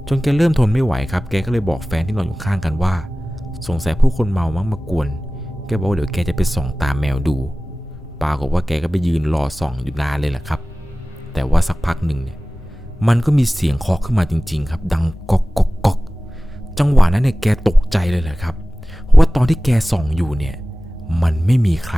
จนแกเริ่มทนไม่ไหวครับ แกก็เลยบอกแฟนที่นอนอยู่ข้างกันว่า สงสัยผู้คนเมามั้งมากวน แกบอกว่าเดี๋ยวแกจะไปส่องตามแมวดูปรากฏว่าแกก็ไปยืนรอส่องอยู่นานเลยแหละครับ แต่ว่าสักพักหนึ่งเนี่ย มันก็มีเสียงเคาะขึ้นมาจริง ๆ ครับ ดังก๊อกก๊อกก๊อกจังหวะนั้นเนี่ยแกตกใจเลยแหละครับ เพราะว่าตอนที่แกส่องอยู่เนี่ย มันไม่มีใคร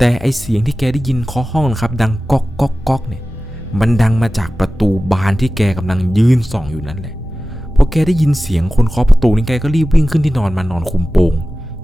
แต่ไอเสียงที่แกได้ยินเคาะห้องนะครับ ดังก๊อกก๊อกก๊อกเนี่ย มันดังมาจากประตูบานที่แกกำลังยืนส่องอยู่นั่นแหละพอแกได้ยินเสียงคนเคาะประตูนี่แกก็รีบวิ่งขึ้นที่นอนมานอนคุมโปง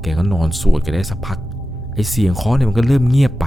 แกก็นอนสวดกันได้สักพัก ไอเสียงเคาะเนี่ยมันก็เริ่มเงียบไป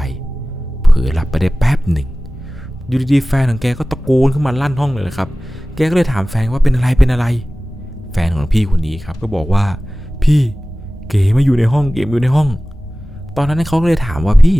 เผลอหลับไปได้แป๊บหนึ่งอยู่ดีๆแฟนของแกก็ตะโกนขึ้นมาลั่นห้องเลยนะครับ แกก็เลยถามแฟนว่าเป็นอะไรเป็นอะไร แฟนของพี่คนนี้ครับก็บอกว่า พี่เก๋มาอยู่ในห้องเก๋มอยู่ในห้อง ตอนนั้นเขาเลยถามว่าพี่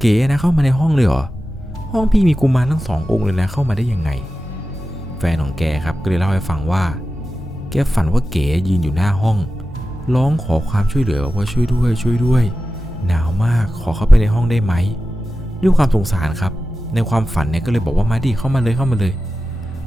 เก๋นะเข้ามาในห้องเลยเหรอ ห้องพี่มีกุมารทั้งสององค์เลยนะเข้ามาได้ยังไง แฟนของแกครับก็เลยเล่าให้ฟังว่า แกฝันว่าเก๋ยืนอยู่หน้าห้อง ร้องขอความช่วยเหลือว่าช่วยด้วยช่วยด้วย หนาวมากขอเข้าไปในห้องได้ไหมด้วยความสงสารครับ ในความฝันเนี่ยก็เลยบอกว่ามาดิเข้ามาเลยเข้ามาเลย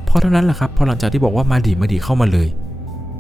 พอเท่านั้นแหละครับพอหลังจากที่บอกว่ามาดิมาดิเข้ามาเลย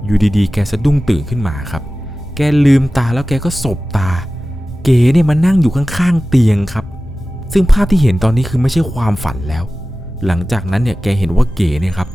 อยู่ดีๆ แกสะดุ้งตื่นขึ้นมาครับ แกลืมตาแล้วแกก็สบตา เก๋เนี่ยมานั่งอยู่ข้างๆเตียงครับ ซึ่งภาพที่เห็นตอนนี้คือไม่ใช่ความฝันแล้ว หลังจากนั้นเนี่ยแกเห็นว่าเก๋เนี่ยครับ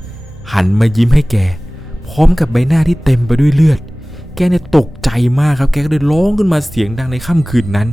หันมายิ้มให้แก พร้อมกับใบหน้าที่เต็มไปด้วยเลือด แกเนี่ยตกใจมากครับแกก็เลยร้องขึ้นมาเสียงดังในค่ำคืนนั้น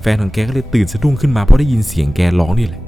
แฟนของแกก็เลยตื่นสะดุ้งขึ้นมาเพราะได้ยินเสียงแกร้องนี่แหละ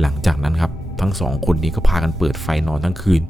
หลังจากนั้นครับทั้งสองคนนี้ก็พากันเปิดไฟนอนทั้งคืน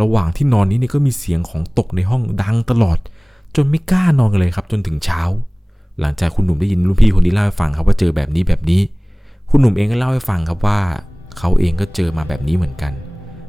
ระหว่างที่นอนนี้เนี่ยก็มีเสียงของตกในห้องดังตลอด จนไม่กล้านอนกันเลยครับจนถึงเช้า หลังจากคุณหนุ่มได้ยินรุ่นพี่คนนี้เล่าให้ฟังครับว่าเจอแบบนี้แบบนี้ คุณหนุ่มเองก็เล่าให้ฟังครับว่าเขาเองก็เจอมาแบบนี้เหมือนกัน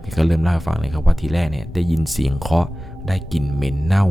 แกก็เริ่มเล่าให้ฟังเลยครับว่าทีแรกเนี่ยได้ยินเสียงเคาะได้กลิ่นเหม็นเน่า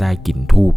ได้กลิ่นทูบ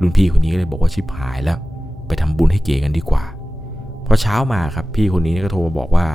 รุ่นพี่คนนี้ก็เลยบอกว่าชิบหายแล้ว ไปทำบุญให้เก๋กันดีกว่าพอเช้ามาครับพี่คนนี้ก็โทรมาบอกว่า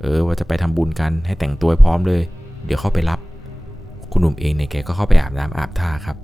เออว่าจะไปทำบุญกันให้แต่งตัวพร้อมเลย เดี๋ยวเข้าไปรับ คุณหนุ่มเองเนี่ยแกก็เข้าไปอาบน้ำอาบท่าครับ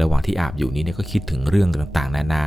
ระหว่างที่อาบอยู่นี้เนี่ยก็คิดถึงเรื่องต่างๆ นานา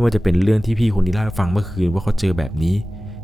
ไม่ว่าจะเป็นเรื่องที่พี่คนนี้เล่าให้ฟังเมื่อคืนว่าเขาเจอแบบนี้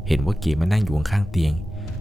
เห็นว่าเก๋มานั่งอยู่ข้างเตียง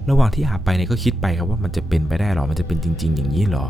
ระหว่างที่อาบไปเนี่ยก็คิดไปครับว่ามันจะเป็นไปได้หรอ มันจะเป็นจริง ๆ อย่างนี้หรอ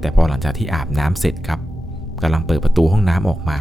แต่พอหลังจากที่อาบน้ำเสร็จครับกำลังเปิดประตูห้องน้ำออกมา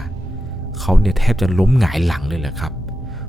เขาเนี่ยแทบจะล้มหงายหลังเลยแหละครับ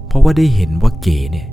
เพราะว่าได้เห็นว่าเก๋เนี่ย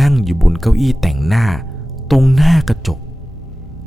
นั่งอยู่บนเก้าอี้แต่งหน้า ตรงหน้ากระจก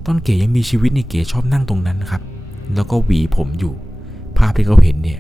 ตอนเก๋ยังมีชีวิตนี่เก๋ชอบนั่งตรงนั้นครับ แล้วก็หวีผมอยู่ ภาพที่เขาเห็นเนี่ย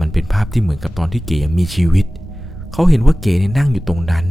มันเป็นภาพที่เหมือนกับตอนที่เก๋ยังมีชีวิต เขาเห็นว่าเก๋เนี่ยนั่งอยู่ตรงนั้น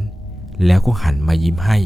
แล้วก็หันมายิ้มให้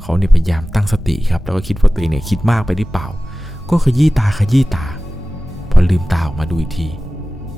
เขาเนี่ยพยายามตั้งสติครับ แล้วก็คิดว่าตัวเองเนี่ยคิดมากไปหรือเปล่า ก็ขยี้ตาขยี้ตา พอลืมตาออกมาดูอีกที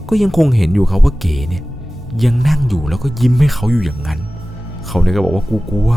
ก็ยังคงเห็นอยู่ครับว่าเก๋เนี่ยยังนั่งอยู่แล้วก็ยิ้มให้เขาอยู่อย่างนั้น เขาเนี่ยก็บอกว่ากูกลัว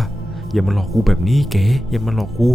อย่ามาหลอกกูแบบนี้เก๋อย่ามาหลอกกู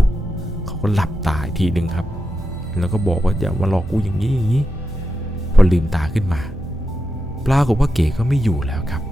เขาก็หลับตาอีกทีหนึ่งครับ แล้วก็บอกว่าอย่ามาหลอกกูอย่างนี้อย่างนี้ พอลืมตาขึ้นมา ปรากฏว่าเก๋ก็ไม่อยู่แล้วครับ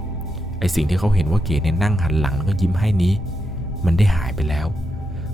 ไอสิ่งที่เขาเห็นว่าเก๋เนี่ยนั่งหันหลังแล้วก็ยิ้มให้นี้ มันได้หายไปแล้ว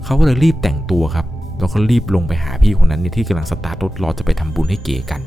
เขาก็เลยรีบแต่งตัวครับ แล้วก็รีบลงไปหาพี่คนนั้นเนี่ยที่กำลังสตาร์ทรถรอจะไปทำบุญให้เก๋กัน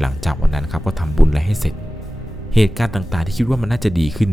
หลังจากวันนั้นครับก็ทำบุญอะไรให้เสร็จ เหตุการณ์ต่างๆ ที่คิดว่ามันน่าจะดีขึ้น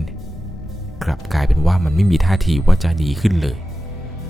กลับกลายเป็นว่ามันไม่มีท่าทีว่าจะดีขึ้นเลย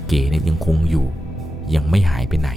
เก๋เนี่ยยังคงอยู่ ยังไม่หายไปไหน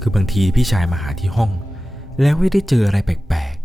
คือบางทีพี่ชายมาหาที่ห้อง แล้วไม่ได้เจออะไรแปลก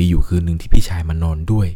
มีอยู่คืนหนึ่งที่พี่ชายมานอนด้วย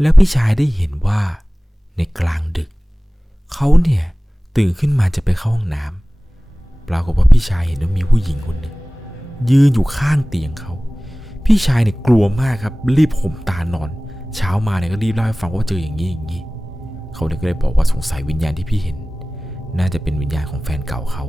แล้วพี่ชายได้เห็นว่า ในกลางดึก เขาเนี่ยตื่นขึ้นมาจะไปเข้าห้องน้ำปรากฏว่าพี่ชายเห็นว่ามีผู้หญิงคนหนึ่งยืนอยู่ข้างเตียงเขา พี่ชายเนี่ยกลัวมากครับ รีบห่มตานอน เช้ามาเนี่ยก็รีบเล่าให้ฟังว่าเจออย่างนี้อย่างนี้เขาเนี่ยก็เลยบอกว่าสงสัยวิญญาณที่พี่เห็น น่าจะเป็นวิญญาณของแฟนเก่าเขา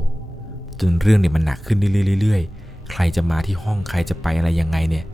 จนเรื่องเนี่ยมันหนักขึ้นเรื่อยๆเรื่อยๆใครจะมาที่ห้องใครจะไปอะไรยังไงเนี่ย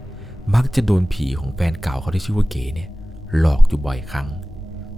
มักจะโดนผีของแฟนเก่าเขาที่ชื่อว่าเก๋เนี่ยหลอกอยู่บ่อยครั้ง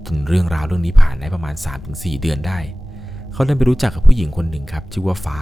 จนเรื่องราวเรื่องนี้ผ่านได้ประมาณ 3-4 เดือนได้ เขาได้ไปรู้จักกับผู้หญิงคนหนึ่งครับชื่อว่าฟ้า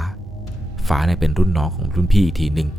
ฟ้าเนี่ยเป็นรุ่นน้องของรุ่นพี่อีกทีหนึ่ง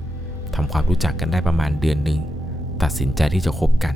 ทำความรู้จักกันได้ประมาณเดือนหนึ่งตัดสินใจที่จะคบกัน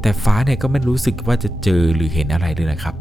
แต่ฟ้าเนี่ยก็ไม่รู้สึกว่าจะเจอหรือเห็นอะไรเลยนะครับ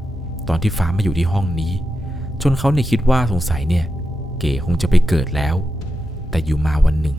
ตอนที่ฟ้ามาอยู่ที่ห้องนี้ จนเขาเนี่ยคิดว่าสงสัยเนี่ย เก๋คงจะไปเกิดแล้ว แต่อยู่มาวันหนึ่ง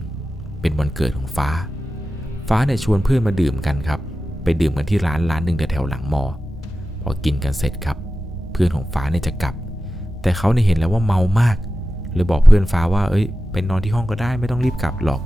เป็นวันเกิดของฟ้า ฟ้าเนี่ยชวนเพื่อนมาดื่มกันครับ ไปดื่มกันที่ร้านร้านหนึ่งแถวหลังมอ พอกินกันเสร็จครับ เพื่อนของฟ้าเนี่ยจะกลับ แต่เขาเนี่ยเห็นแล้วว่าเมามากเลยบอกเพื่อนฟ้าว่า เอ้ยไปนอนที่ห้องก็ได้ไม่ต้องรีบกลับหรอก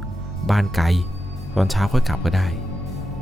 บ้านไกล ตอนเช้าค่อยกลับก็ได้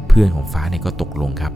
เพื่อนของฟ้าเนี่ยก็ตกลงครับ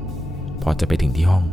พอจะไปถึงที่ห้อง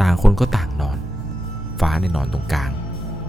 ต่างคนก็ต่างนอน ฟ้าเนี่ยนอนตรงกลาง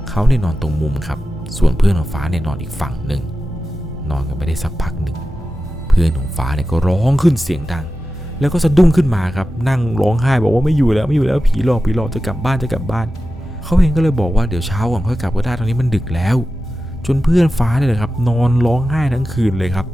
เขาเนี่ยนอนตรงมุมครับ ส่วนเพื่อนของฟ้าเนี่ยนอนอีกฝั่งหนึ่ง นอนกันไปได้สักพักหนึ่ง เพื่อนของฟ้าเนี่ยก็ร้องขึ้นเสียงดัง แล้วก็สะดุ้งขึ้นมาครับ นั่งร้องไห้บอกว่าไม่อยู่แล้วไม่อยู่แล้วผีหลอกผีหลอกจะกลับบ้านจะกลับบ้าน เขาเองก็เลยบอกว่าเดี๋ยวเช้าก่อนค่อยกลับก็ได้ตอนนี้มันดึกแล้ว จนเพื่อนฟ้าเนี่ยครับ นอนร้องไห้ทั้งคืนเลยครับ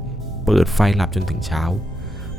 เปิดไฟหลับจนถึงเช้า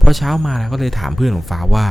พอเช้ามาแล้วก็เลยถามเพื่อนของฟ้าว่า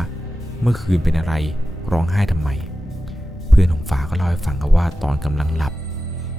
เมื่อคืนเป็นอะไรร้องไห้ทำไม เพื่อนของฟ้าก็เล่าให้ฟังครับว่าตอนกำลังหลับ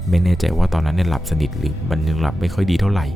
ไม่แน่ใจว่าตอนนั้นเนี่ยหลับสนิทหรือมันยังหลับไม่ค่อยดีเท่าไหร่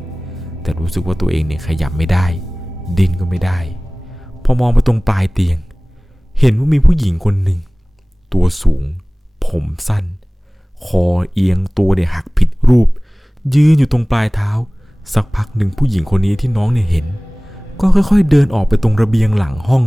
แต่รู้สึกว่าตัวเองเนี่ยขยับไม่ได้ ดิ้นก็ไม่ได้ พอมองไปตรงปลายเตียง เห็นว่ามีผู้หญิงคนหนึ่ง ตัวสูง ผมสั้น คอเอียงตัวเนี่ยหักผิดรูป ยืนอยู่ตรงปลายเท้า สักพักหนึ่งผู้หญิงคนนี้ที่น้องเนี่ยเห็น ก็ค่อยๆเดินออกไปตรงระเบียงหลังห้อง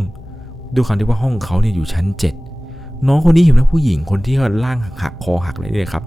ด้วยความที่ว่าห้องเขาเนี่ยอยู่ชั้นเจ็ดน้องคนนี้เห็นว่าผู้หญิงคนที่ล่างหักคอหักเลยเนี่ยครับ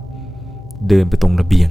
เดินไปตรงระเบียง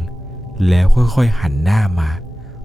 แล้วค่อยๆหันหน้ามา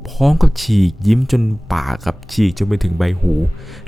พร้อมกับฉีกยิ้มจนปากกับฉีกจนไปถึงใบหู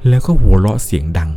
แล้วก็หัวเราะเสียงดัง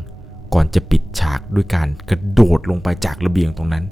ก่อนจะปิดฉากด้วยการกระโดดลงไปจากระเบียงตรงนั้น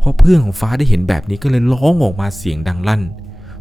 พอเพื่อนของฟ้าได้เห็นแบบนี้ก็เลยร้องออกมาเสียงดังลั่น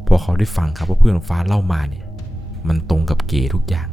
พอเขาได้ฟังครับว่าเพื่อนของฟ้าเล่ามาเนี่ย มันตรงกับเก๋ทุกอย่าง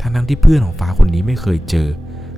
ทั้งนั้นที่เพื่อนของฟ้าคนนี้ไม่เคยเจอ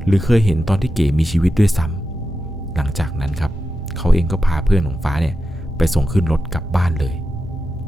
หรือเคยเห็นตอนที่เก๋มีชีวิตด้วยซ้ำหลังจากนั้นครับ เขาเองก็พาเพื่อนของฟ้าเนี่ยไปส่งขึ้นรถกลับบ้านเลย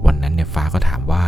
วันนั้นเนี่ยฟ้าก็ถามว่า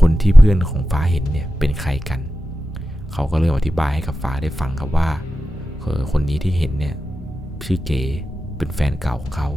คนที่เพื่อนของฟ้าเห็นเนี่ยเป็นใครกัน เขาก็เลยอธิบายให้กับฟ้าได้ฟังครับว่าเออคนนี้ที่เห็นเนี่ยชื่อเก๋เป็นแฟนเก่าของเขา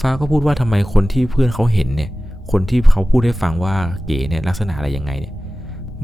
ฟ้าก็พูดว่าทำไมคนที่เพื่อนเขาเห็นเนี่ยคนที่เขาพูดให้ฟังว่าเก๋เนี่ยลักษณะอะไรยังไงเนี่ย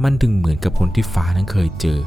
มันถึงเหมือนกับคนที่ฟ้านั้นเคยเจอ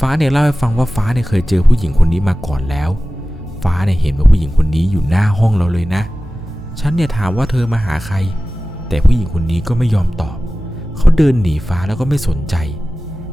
ฟ้าเนี่ยเล่าให้ฟังว่าฟ้าเนี่ยเคยเจอผู้หญิงคนนี้มาก่อนแล้ว ฟ้าเนี่ยเห็นว่าผู้หญิงคนนี้อยู่หน้าห้องเราเลยนะ ฉันเนี่ยถามว่าเธอมาหาใคร แต่ผู้หญิงคนนี้ก็ไม่ยอมตอบ เขาเดินหนีฟ้าแล้วก็ไม่สนใจ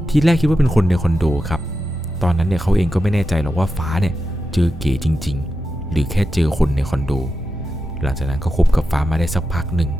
ทีแรกคิดว่าเป็นคนในคอนโดครับ ตอนนั้นเนี่ยเขาเองก็ไม่แน่ใจหรอกว่าฟ้าเนี่ยเจอเก๋จริง ๆ หรือแค่เจอคนในคอนโด หลังจากนั้นก็คบกับฟ้ามาได้สักพักหนึ่ง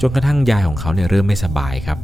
จนกระทั่งยายของเขาเนี่ยเริ่มไม่สบายครับ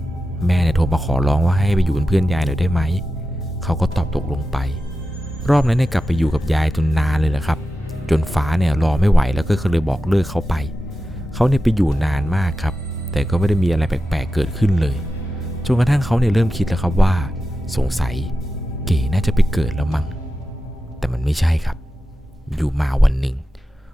แม่เนี่ยโทรมาขอร้องว่าให้ไปอยู่เป็นเพื่อนยายหน่อยได้ไหมเขาก็ตอบตกลงไป รอบนั้นเนี่ยกลับไปอยู่กับยายจนนานเลยแหละครับ จนฟ้าเนี่ยรอไม่ไหวแล้วก็เลยบอกเลิกเขาไป เขาเนี่ยไปอยู่นานมากครับ แต่ก็ไม่ได้มีอะไรแปลกๆเกิดขึ้นเลยจนกระทั่งเขาเนี่ยเริ่มคิดแล้วครับว่า สงสัยเก๋น่าจะไปเกิดแล้วมั้งแต่มันไม่ใช่ครับ อยู่มาวันหนึ่ง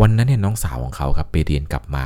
วันนั้นเนี่ยน้องสาวของเขาครับไปเรียนกลับมา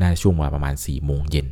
น่าช่วงเวลาประมาณ4ี่โมงเย็น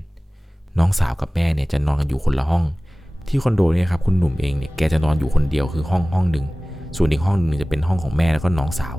น้องสาวกับแม่เนี่ยจะนอนกันอยู่คนละห้อง ที่คอนโดเนี่ยครับคุณหนุ่มเองเนี่ยแกจะนอนอยู่คนเดียวคือห้องห้องหนึ่ง ส่วนอีกห้องหนึ่งจะเป็นห้องของแม่แล้วก็น้องสาว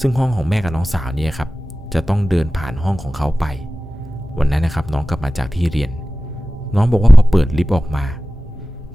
ซึ่งห้องของแม่กับน้องสาวเนี่ยครับจะต้องเดินผ่านห้องของเขาไป วันนั้นนะครับน้องกลับมาจากที่เรียน น้องบอกว่าพอเปิดลิฟต์ออกมา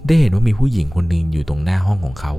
ได้เห็นว่ามีผู้หญิงคนหนึ่งอยู่ตรงหน้าห้องของเขา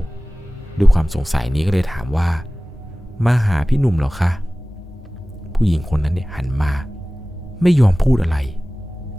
ด้วยความสงสัยนี้ก็เลยถามว่า มาหาพี่หนุ่มเหรอคะผู้หญิงคนนั้นเนี่ยหันมา ไม่ยอมพูดอะไร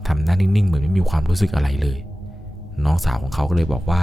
ทำหน้านิ่งๆ เหมือนไม่มีความรู้สึกอะไรเลย น้องสาวของเขาก็เลยบอกว่า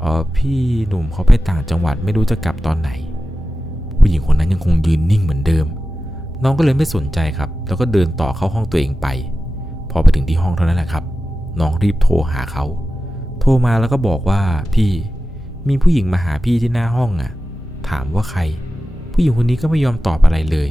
เออพี่หนุ่มเขาไปต่างจังหวัดไม่รู้จะกลับตอนไหน ผู้หญิงคนนั้นยังคงยืนนิ่งเหมือนเดิม น้องก็เลยไม่สนใจครับ แล้วก็เดินต่อเข้าห้องตัวเองไป พอไปถึงที่ห้องเท่านั้นแหละครับ น้องรีบโทรหาเขา โทรมาแล้วก็บอกว่าพี่มีผู้หญิงมาหาพี่ที่หน้าห้องอะ ถามว่าใคร ผู้หญิงคนนี้ก็ไม่ยอมตอบอะไรเลย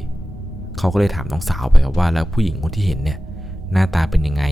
เขาก็เลยถามน้องสาวไปว่าแล้วผู้หญิงคนที่เห็นเนี่ยหน้าตาเป็นยังไง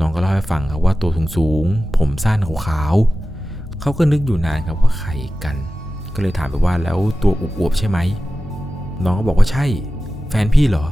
น้องก็เล่าให้ฟังครับว่าตัวสูงสูงๆผมสั้นขาวๆเขาก็นึกอยู่นานครับว่าใครกัน ก็เลยถามไปว่าแล้วตัวอวบๆใช่ไหมน้องก็บอกว่าใช่ ฟนพี่เหรอ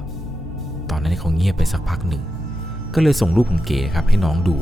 ตอนนั้นเขาเงียบไปสักพักหนึ่ง ก็เลยส่งรูปของเก๋ครับให้น้องดู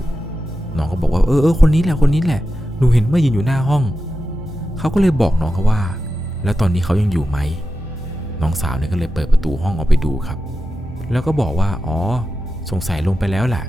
น้องก็บอกว่าเออเออคนนี้แหละคนนี้แหละ หนูเห็นเมื่อยืนอยู่หน้าห้อง เขาก็เลยบอกน้องเขาว่า แล้วตอนนี้เขายังอยู่ไหม น้องสาวเนี่ยก็เลยเปิดประตูห้องออกไปดูครับ แล้วก็บอกว่า อ๋อ สงสัยลงไปแล้วแหละ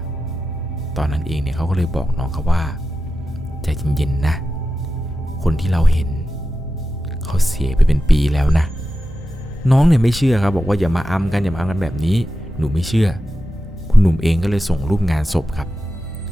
ตอนนั้นเองเนี่ยเขาก็เลยบอกน้องเขาว่าใจเย็นๆนะ คนที่เราเห็น เขาเสียไปเป็นปีแล้วนะ น้องเนี่ยไม่เชื่อครับบอกว่าอย่ามาอ้ำกันอย่ามาอ้ำกันแบบนี้ หนูไม่เชื่อ คุณหนุ่มเองก็เลยส่งรูปงานศพครับ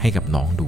ให้กับน้องดู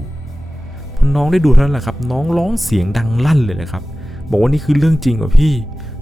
พอน้องได้ดูเท่านั้นแหละครับ น้องร้องเสียงดังลั่นเลยนะครับบอกว่านี่คือเรื่องจริงเหรอพี่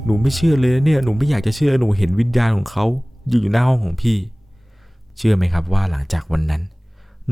หนูไม่เชื่อเลยเนี่ยหนูไม่อยากจะเชื่อหนูเห็นวิญญาณของเขาอยู่อยู่หน้าห้องของพี่ เชื่อไหมครับว่าหลังจากวันนั้น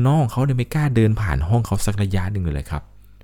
น้องของเขาเนี่ยไม่กล้าเดินผ่านห้องเขาสักระยะหนึ่งเลยครับ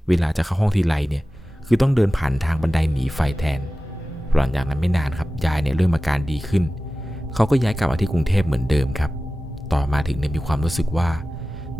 เวลาจะเข้าห้องทีไรเนี่ย คือต้องเดินผ่านทางบันไดหนีไฟแทน หลังจากนั้นไม่นานครับยายเนี่ยเริ่มอาการดีขึ้น เขาก็ย้ายกลับมาที่กรุงเทพเหมือนเดิมครับ ต่อมาถึงเนี่ยมีความรู้สึกว่า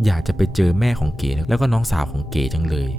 อยากจะไปเจอแม่ของเก๋แล้วก็น้องสาวของเก๋จังเลย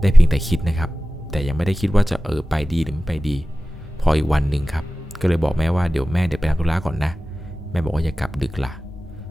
ได้เพียงแต่คิดนะครับ แต่ยังไม่ได้คิดว่าจะเออไปดีหรือไม่ไปดี พออีกวันหนึ่งครับ ก็เลยบอกแม่ว่าเดี๋ยวแม่เดี๋ยวไปทำธุระก่อนนะ แม่บอกว่าอย่ากลับดึกล่ะ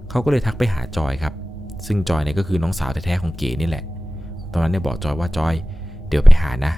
เขาก็เลยทักไปหาจอยครับ ซึ่งจอยเนี่ยก็คือน้องสาวแท้ๆของเก๋นี่แหละ ตอนนั้นเนี่ยบอกจอยว่าจอย เดี๋ยวไปหานะ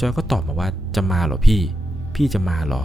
จอยก็ตอบมาว่าจะมาเหรอพี่ พี่จะมาเหรอ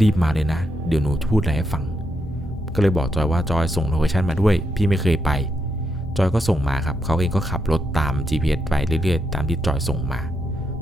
รีบมาเลยนะ เดี๋ยวหนูพูดอะไรให้ฟัง ก็เลยบอกจอยว่าจอยส่ง location มาด้วย พี่ไม่เคยไป จอยก็ส่งมาครับ เขาเองก็ขับรถตาม GPS ไปเรื่อยๆ ตามที่จอยส่งมา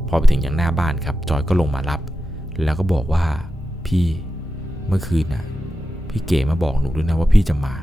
พอไปถึงยังหน้าบ้านครับ จอยก็ลงมารับ แล้วก็บอกว่าพี่เมื่อคืนน่ะพี่เก๋มาบอกหนูด้วยนะว่าพี่จะมา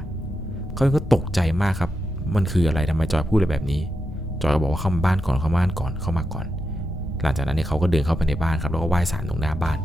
เขาเองก็ตกใจมากครับ มันคืออะไรทำไมจอยพูดอะไรแบบนี้ จอยก็บอกว่าเข้ามาบ้านก่อนเข้ามาบ้านก่อนเข้ามาก่อน หลังจากนั้นเนี่ยเขาก็เดินเข้าไปในบ้านครับแล้วก็ไหว้ศาลตรงหน้าบ้าน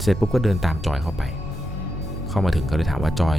เสร็จปุ๊บก็เดินตามจอยเข้าไป เข้ามาถึงก็เลยถามว่าจอย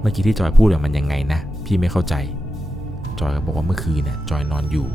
เมื่อกี้ที่จอยพูดเนี่ยมันยังไงนะ พี่ไม่เข้าใจ จอยก็บอกว่าเมื่อคืนเนี่ยจอยนอนอยู่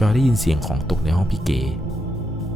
จอยได้ยินเสียงของตกในห้องพี่เก๋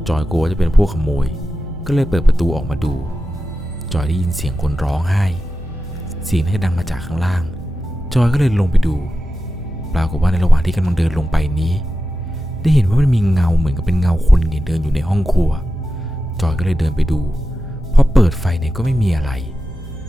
จอยกลัวจะเป็นพวกขโมย ก็เลยเปิดประตูออกมาดู จอยได้ยินเสียงคนร้องไห้ เสียงที่ดังมาจากข้างล่าง จอยก็เลยลงไปดู ปรากฏว่าในระหว่างที่กำลังเดินลงไปนี้ ได้เห็นว่ามันมีเงาเหมือนกับเป็นเงาคนเนี่ยเดินอยู่ในห้องครัว จอยก็เลยเดินไปดู พอเปิดไฟเนี่ยก็ไม่มีอะไร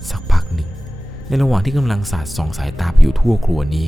สักพักหนึ่ง ในระหว่างที่กำลังสาดส่องสายตาไปอยู่ทั่วครัวนี้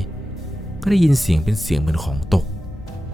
ก็ได้ยินเสียงเป็นเสียงเหมือนของตก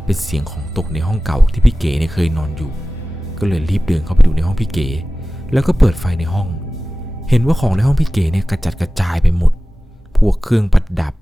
เป็นเสียงของตกในห้องเก่าที่พี่เก๋เนี่ยเคยนอนอยู่ ก็เลยรีบเดินเข้าไปดูในห้องพี่เก๋ แล้วก็เปิดไฟในห้อง เห็นว่าของในห้องพี่เก๋เนี่ยกระจัดกระจายไปหมด พวกเครื่องประดับ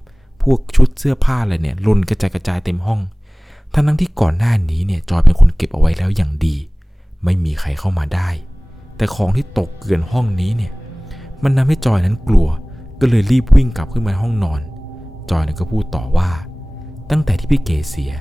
พวกชุดเสื้อผ้าอะไรเนี่ยล่นกระจายกระจายเต็มห้อง ทั้งทั้งที่ก่อนหน้านี้เนี่ยจอยเป็นคนเก็บเอาไว้แล้วอย่างดี ไม่มีใครเข้ามาได้ แต่ของที่ตกเกลื่อนห้องนี้เนี่ย มันทำให้จอยนั้นกลัว ก็เลยรีบวิ่งกลับขึ้นมาห้องนอน จอยนี่ยก็พูดต่อว่า ตั้งแต่ที่พี่เก๋เสีย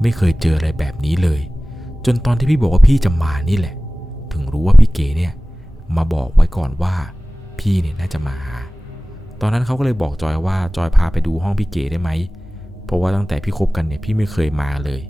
ไม่เคยเจออะไรแบบนี้เลย จนตอนที่พี่บอกว่าพี่จะมานี่แหละ ถึงรู้ว่าพี่เก๋เนี่ย มาบอกไว้ก่อนว่า พี่เนี่ยน่าจะมาหา ตอนนั้นเขาก็เลยบอกจอยว่าจอยพาไปดูห้องพี่เก๋ได้ไหม เพราะว่าตั้งแต่พี่คบกันเนี่ยพี่ไม่เคยมาเลย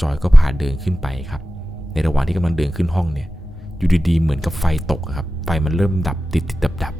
จอยก็พาเดินขึ้นไปครับ ในระหว่างที่กำลังเดินขึ้นห้องเนี่ย อยู่ดีๆเหมือนกับไฟตกครับ ไฟมันเริ่มดับติดติดดับดับ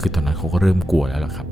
คือตอนนั้นเขาก็เริ่มกลัวแล้วล่ะครับ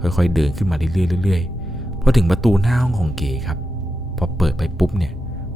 ค่อยๆเดินขึ้นมาเรื่อยๆเรื่อยๆพอถึงประตูหน้าห้องของเก๋ครับ พอเปิดไปปุ๊บเนี่ย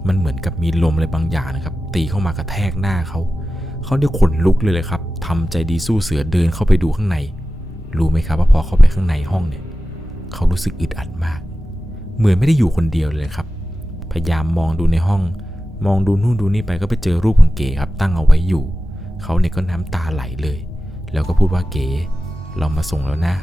มันเหมือนกับมีลมอะไรบางอย่างนะครับ ตีเข้ามากระแทกหน้าเขาเขาเนี่ยขนลุกเลยเลยครับทำใจดีสู้เสือเดินเข้าไปดูข้างใน รู้ไหมครับว่าพอเข้าไปข้างในห้องเนี่ย เขารู้สึกอึดอัดมาก เหมือนไม่ได้อยู่คนเดียวเลยครับ พยายามมองดูในห้อง มองดูนู่นดูนี่ไปก็ไปเจอรูปของเก๋ครับ ตั้งเอาไว้อยู่ เขาเนี่ยก็น้ำตาไหลเลย แล้วก็พูดว่าเก๋เรามาส่งแล้วนะ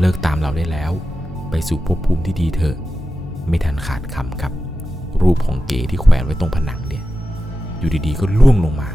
เลิกตามเราได้แล้ว ไปสู่ภพภูมิที่ดีเถอะ ไม่ทันขาดคำครับ รูปของเก๋ที่แขวนไว้ตรงผนังเนี่ย อยู่ดีๆก็ล่วงลงมา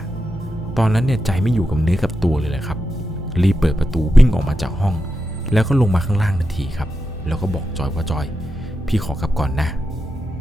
ตอนนั้นเนี่ยใจไม่อยู่กับเนื้อกับตัวเลยแหละครับ รีบเปิดประตูวิ่งออกมาจากห้อง แล้วก็ลงมาข้างล่างทันทีครับ แล้วก็บอกจอยว่าจอย พี่ขอกลับก่อนนะ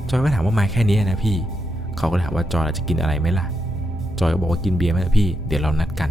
จอยก็ถามว่ามาแค่นี้นะพี่ เขาก็ถามว่าจอยจะกินอะไรไหมล่ะ จอยก็บอกว่ากินเบียร์ไหมพี่ เดี๋ยวเรานัดกัน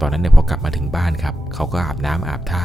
ตอนนั้นเนี่ยพอกลับมาถึงบ้านครับ เขาก็อาบน้ำอาบท่า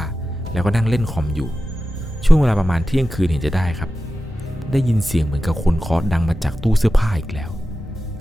แล้วก็นั่งเล่นคอมอยู่ ช่วงเวลาประมาณเที่ยงคืนเห็นจะได้ครับ ได้ยินเสียงเหมือนกับคนเคาะดังมาจากตู้เสื้อผ้าอีกแล้ว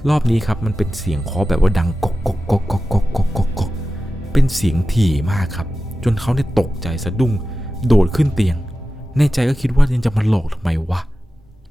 รอบนี้ครับมันเป็นเสียงเคาะแบบว่าดังกอกกอกกอกกอกกอกกอกกอกเป็นเสียงถี่มากครับ จนเขาเนี่ยตกใจสะดุ้ง โดดขึ้นเตียง ในใจก็คิดว่ายังจะมาหลอกทำไมวะ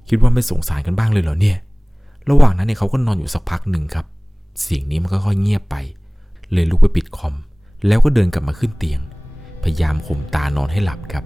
คิดว่าไม่สงสารกันบ้างเลยเหรอเนี่ย ระหว่างนั้นเนี่ยเขาก็นอนอยู่สักพักหนึ่งครับ เสียงนี้มันก็ค่อยเงียบไป เลยลุกไปปิดคอม แล้วก็เดินกลับมาขึ้นเตียง พยายามข่มตานอนให้หลับครับ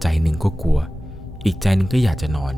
ใจหนึ่งก็กลัว อีกใจหนึ่งก็อยากจะนอน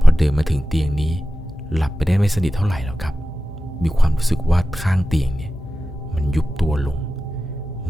พอเดินมาถึงเตียงนี้ หลับไปได้ไม่สนิทเท่าไหร่แล้วครับ มีความรู้สึกว่าข้างเตียงเนี่ย มันยุบตัวลง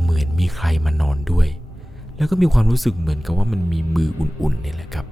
เหมือนมีใครมานอนด้วย แล้วก็มีความรู้สึกเหมือนกับว่ามันมีมืออุ่นๆเนี่ยแหละครับ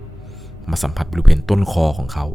มาสัมผัสบริเวณต้นคอของเขา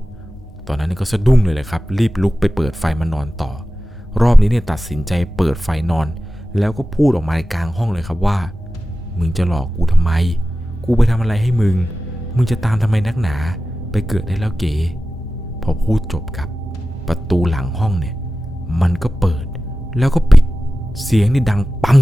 ตอนนั้นก็สะดุ้งเลยแหละครับ รีบลุกไปเปิดไฟมานอนต่อ รอบนี้เนี่ยตัดสินใจเปิดไฟนอน แล้วก็พูดออกมาในกลางห้องเลยครับว่า มึงจะหลอกกูทำไม กูไปทำอะไรให้มึง มึงจะตามทำไมนักหนา ไปเกิดได้แล้วเก๋ พอพูดจบครับ ประตูหลังห้องเนี่ย มันก็เปิด แล้วก็ปิด เสียงนี่ดังปัง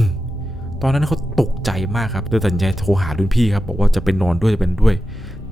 ตอนนั้นเขาตกใจมากครับเลยตัดสินใจโทรหารุ่นพี่ครับบอกว่าจะเป็นนอนด้วยจะเป็นด้วย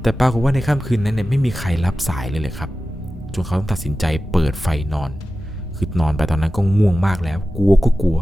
แต่ปรากฏว่าในค่ำคืนนั้นเนี่ยไม่มีใครรับสายเลยเลยครับจนเขาต้องตัดสินใจเปิดไฟนอน คือนอนไปตอนนั้นก็ง่วงมากแล้ว กลัวก็กลัว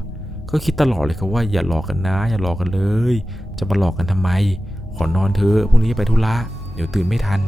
ก็คิดตลอดเลยครับว่าอย่าหลอกกันนะ อย่าหลอกกันเลย จะมาหลอกกันทำไม ขอนอนเธอะพรุ่งนี้จะไปธุระเดี๋ยวตื่นไม่ทัน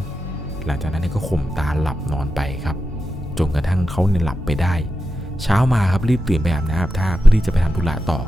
หลังจากนั้นก็ข่มตาหลับนอนไปครับจนกระทั่งเขาเนี่ยหลับไปได้ เช้ามาครับรีบตื่นไปอาบน้ำอาบท่าเพื่อที่จะไปทำธุระต่อ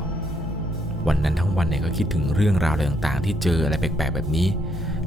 วันนั้นทั้งวันเนี่ยก็คิดถึงเรื่องราวอะไรต่างๆ ที่เจออะไรแปลกๆแบบนี้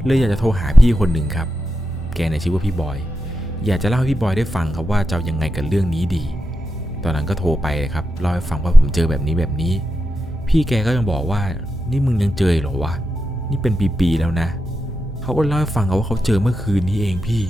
เลยอยากจะโทรหาพี่คนหนึ่งครับ แกในชื่อว่าพี่บอย อยากจะเล่าให้พี่บอยได้ฟังครับว่าจะยังไงกับเรื่องนี้ดี ตอนนั้นก็โทรไปครับเล่าให้ฟังว่าผมเจอแบบนี้แบบนี้ พี่แกก็ยังบอกว่านี่มึงยังเจอเหรอวะ นี่เป็นปีๆแล้วนะ เขาก็เล่าให้ฟังครับว่าเขาเจอเมื่อคืนนี้เองพี่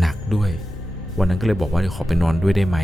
หนักด้วย วันนั้นก็เลยบอกว่าเดี๋ยวขอไปนอนด้วยได้ไหม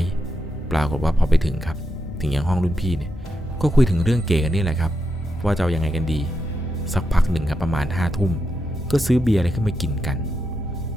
ปรากฏว่าพอไปถึงครับ ถึงยังห้องรุ่นพี่เนี่ย ก็คุยถึงเรื่องเก๋กันนี่แหละครับ ว่าจะเอายังไงกันดี สักพักหนึ่งครับประมาณห้าทุ่ม ก็ซื้อเบียร์อะไรขึ้นมากินกัน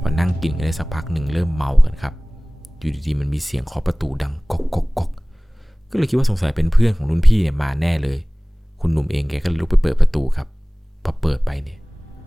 พอนั่งกินกันได้สักพักหนึ่งเริ่มเมากันครับ อยู่ดีๆมันมีเสียงเคาะประตูดังก๊อกก๊อกก๊อกก็เลยคิดว่าสงสัยเป็นเพื่อนของรุ่นพี่เนี่ยมาแน่เลย คุณหนุ่มเองแกก็เลยลุกไปเปิดประตูครับพอเปิดไปเนี่ย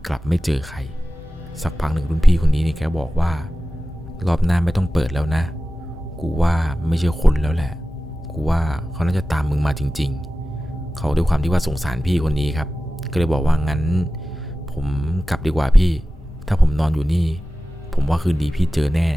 กลับไม่เจอใคร สักพักหนึ่งรุ่นพี่คนนี้เนี่ยแกบอกว่า รอบหน้าไม่ต้องเปิดแล้วนะ กูว่าไม่ใช่คนแล้วแหละ กูว่าเขาน่าจะตามมึงมาจริง ๆ เขาด้วยความที่ว่าสงสารพี่คนนี้ครับ ก็เลยบอกว่างั้น ผมกลับดีกว่าพี่ ถ้าผมนอนอยู่นี่ ผมว่าคืนดีพี่เจอแน่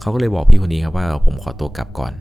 เขาก็เลยบอกพี่คนนี้ครับว่าผมขอตัวกลับก่อน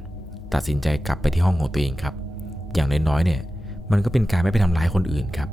ตัดสินใจกลับไปที่ห้องของตัวเองครับ อย่างน้อยๆเนี่ย มันก็เป็นการไม่ไปทำร้ายคนอื่นครับ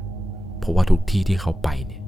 เพราะว่าทุกที่ที่เขาไปเนี่ย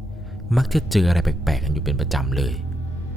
มักจะเจออะไรแปลกๆกันอยู่เป็นประจำเลย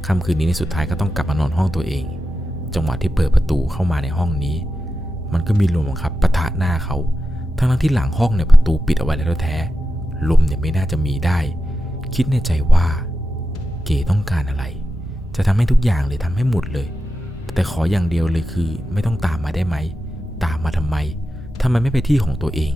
ค่ำคืนนี้ในสุดท้ายก็ต้องกลับมานอนห้องตัวเอง จังหวะที่เปิดประตูเข้ามาในห้องนี้ มันก็มีลมครับปะทะหน้าเขาทั้งที่หลังห้องเนี่ยประตูปิดเอาไว้แล้วแท้ลมเนี่ยไม่น่าจะมีได้ คิดในใจว่า เก๋ต้องการอะไร จะทำให้ทุกอย่างเลยทำให้หมดเลย แต่ขออย่างเดียวเลยคือ ไม่ต้องตามมาได้ไหม ตามมาทำไมทำไมไม่ไปที่ของตัวเอง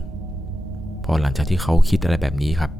พอหลังจากที่เขาคิดอะไรแบบนี้ครับ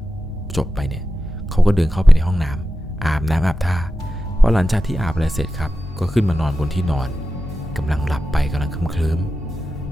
จบไปเนี่ยเขาก็เดินเข้าไปในห้องน้ำอาบน้ำอาบท่าพอหลังจากที่อาบอะไรเสร็จครับ ก็ขึ้นมานอนบนที่นอนกำลังหลับไปกำลังเคลิ้มๆ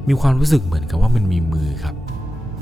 มีความรู้สึกเหมือนกับว่ามันมีมือครับ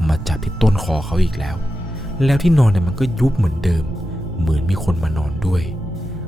มาจับที่ต้นคอเขาอีกแล้ว แล้วที่นอนเนี่ยมันก็ยุบเหมือนเดิม เหมือนมีคนมานอนด้วย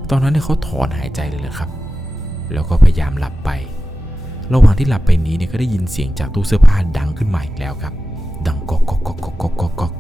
ตอนนั้นเนี่ยเขาถอนหายใจเลยเลยครับ แล้วก็พยายามหลับไประหว่างที่หลับไปนี้เนี่ยก็ได้ยินเสียงจากตู้เสื้อผ้าดังขึ้นมาอีกแล้วครับ ดังกอกกอกกอกกอกกอกกอกกอก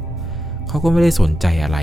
เขาก็ไม่ได้สนใจอะไร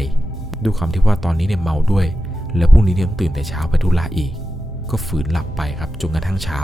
ด้วยความที่ว่าตอนนี้เนี่ยเมาด้วย แล้วพรุ่งนี้เนี่ยต้องตื่นแต่เช้าไปธุระอีก ก็ฝืนหลับไปครับจนกระทั่งเช้า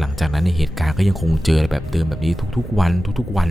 หลังจากนั้นในเหตุการณ์ก็ยังคงเจอแบบเดิมแบบนี้ทุกๆ วันทุกๆ วัน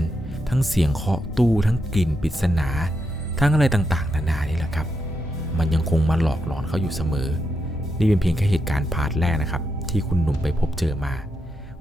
ทั้งเสียงเคาะตู้ทั้งกลิ่นปริศนา ทั้งอะไรต่างๆ นานานี่แหละครับ มันยังคงมาหลอกหลอนเขาอยู่เสมอ นี่เป็นเพียงแค่เหตุการณ์ part แรกนะครับ ที่คุณหนุ่มไปพบเจอมา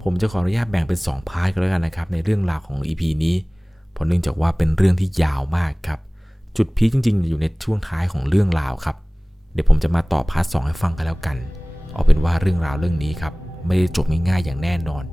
ผมจะขออนุญาตแบ่งเป็น 2 part กันแล้วกันนะครับ ในเรื่องราวของ EP นี้เพราะเนื่องจากว่าเป็นเรื่องที่ยาวมากครับ จุด peak จริง ๆ อยู่ในช่วงท้ายของเรื่องราวครับ เดี๋ยวผมจะมาต่อ part สองให้ฟังกันแล้วกัน เอาเป็นว่าเรื่องราวเรื่องนี้ครับ ไม่ได้จบง่ายๆอย่างแน่นอน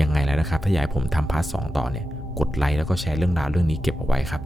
ยังไงแล้วนะครับ ถ้าอยากผมทำ part สองต่อเนี่ย กดไลค์แล้วก็แชร์เรื่องราวเรื่องนี้เก็บเอาไว้ครับ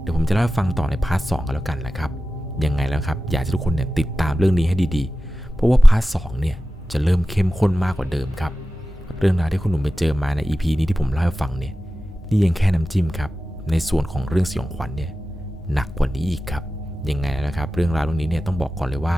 เดี๋ยวผมจะเล่าให้ฟังต่อใน part สองกันแล้วกันนะครับ ยังไงแล้วครับ อยากให้ทุกคนเนี่ยติดตามเรื่องนี้ให้ดีๆ เพราะว่า part สองเนี่ยจะเริ่มเข้มข้นมากกว่าเดิมครับ เรื่องราวที่คุณหนุ่มไปเจอมาใน EP นี้ที่ผมเล่าให้ฟังเนี่ย นี่ยังแค่น้ำจิ้มครับ ในส่วนของเรื่องสยองขวัญเนี่ยหนักกว่านี้อีกครับ ยังไงนะครับ เรื่องราวเรื่องนี้เนี่ยต้องบอกก่อนเลยว่า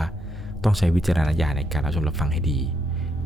ต้องใช้วิจารณญาณในการรับชมรับฟังให้ดี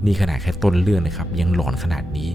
นี่ขนาดแค่ต้นเรื่องนะครับ ยังหลอนขนาดนี้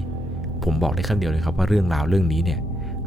ผมบอกได้คำเดียวเลยครับว่าเรื่องราวเรื่องนี้เนี่ย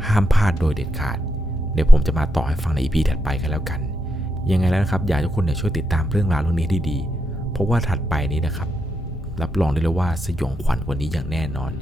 ห้ามพลาดโดยเด็ดขาด เดี๋ยวผมจะมาต่อให้ฟังใน EP ถัดไปกันแล้วกัน ยังไงแล้วนะครับอยากให้ทุกคนเนี่ยช่วยติดตามเรื่องราวเรื่องนี้ดีๆ เพราะว่าถัดไปนี้นะครับ รับรองได้เลยว่าสยองขวัญกว่านี้อย่างแน่นอน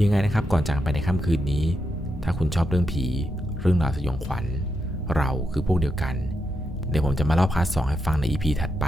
ยังไงนะครับก่อนจากไปในค่ำคืนนี้ ถ้าคุณชอบเรื่องผี เรื่องราวสยองขวัญ เราคือพวกเดียวกัน เดี๋ยวผมจะมาเล่าพาร์ทสให้ฟังใน EP ถัดไป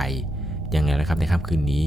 ยังไงนะครับในค่ำคืนนี้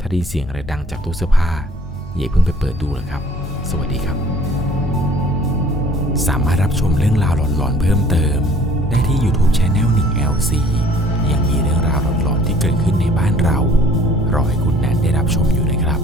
ถ้าได้ยินเสียงอะไรดังจากตู้เสื้อผ้าอย่าเพิ่งไปเปิดดูนะครับ สวัสดีครับ สามารถรับชมเรื่องราวหลอนๆเพิ่มเติม ได้ที่ YouTube Channel 1 LC ยังมีเรื่องราวหลอนๆที่เกิดขึ้นในบ้านเรา รอให้คุณนันได้รับชมอยู่นะครับ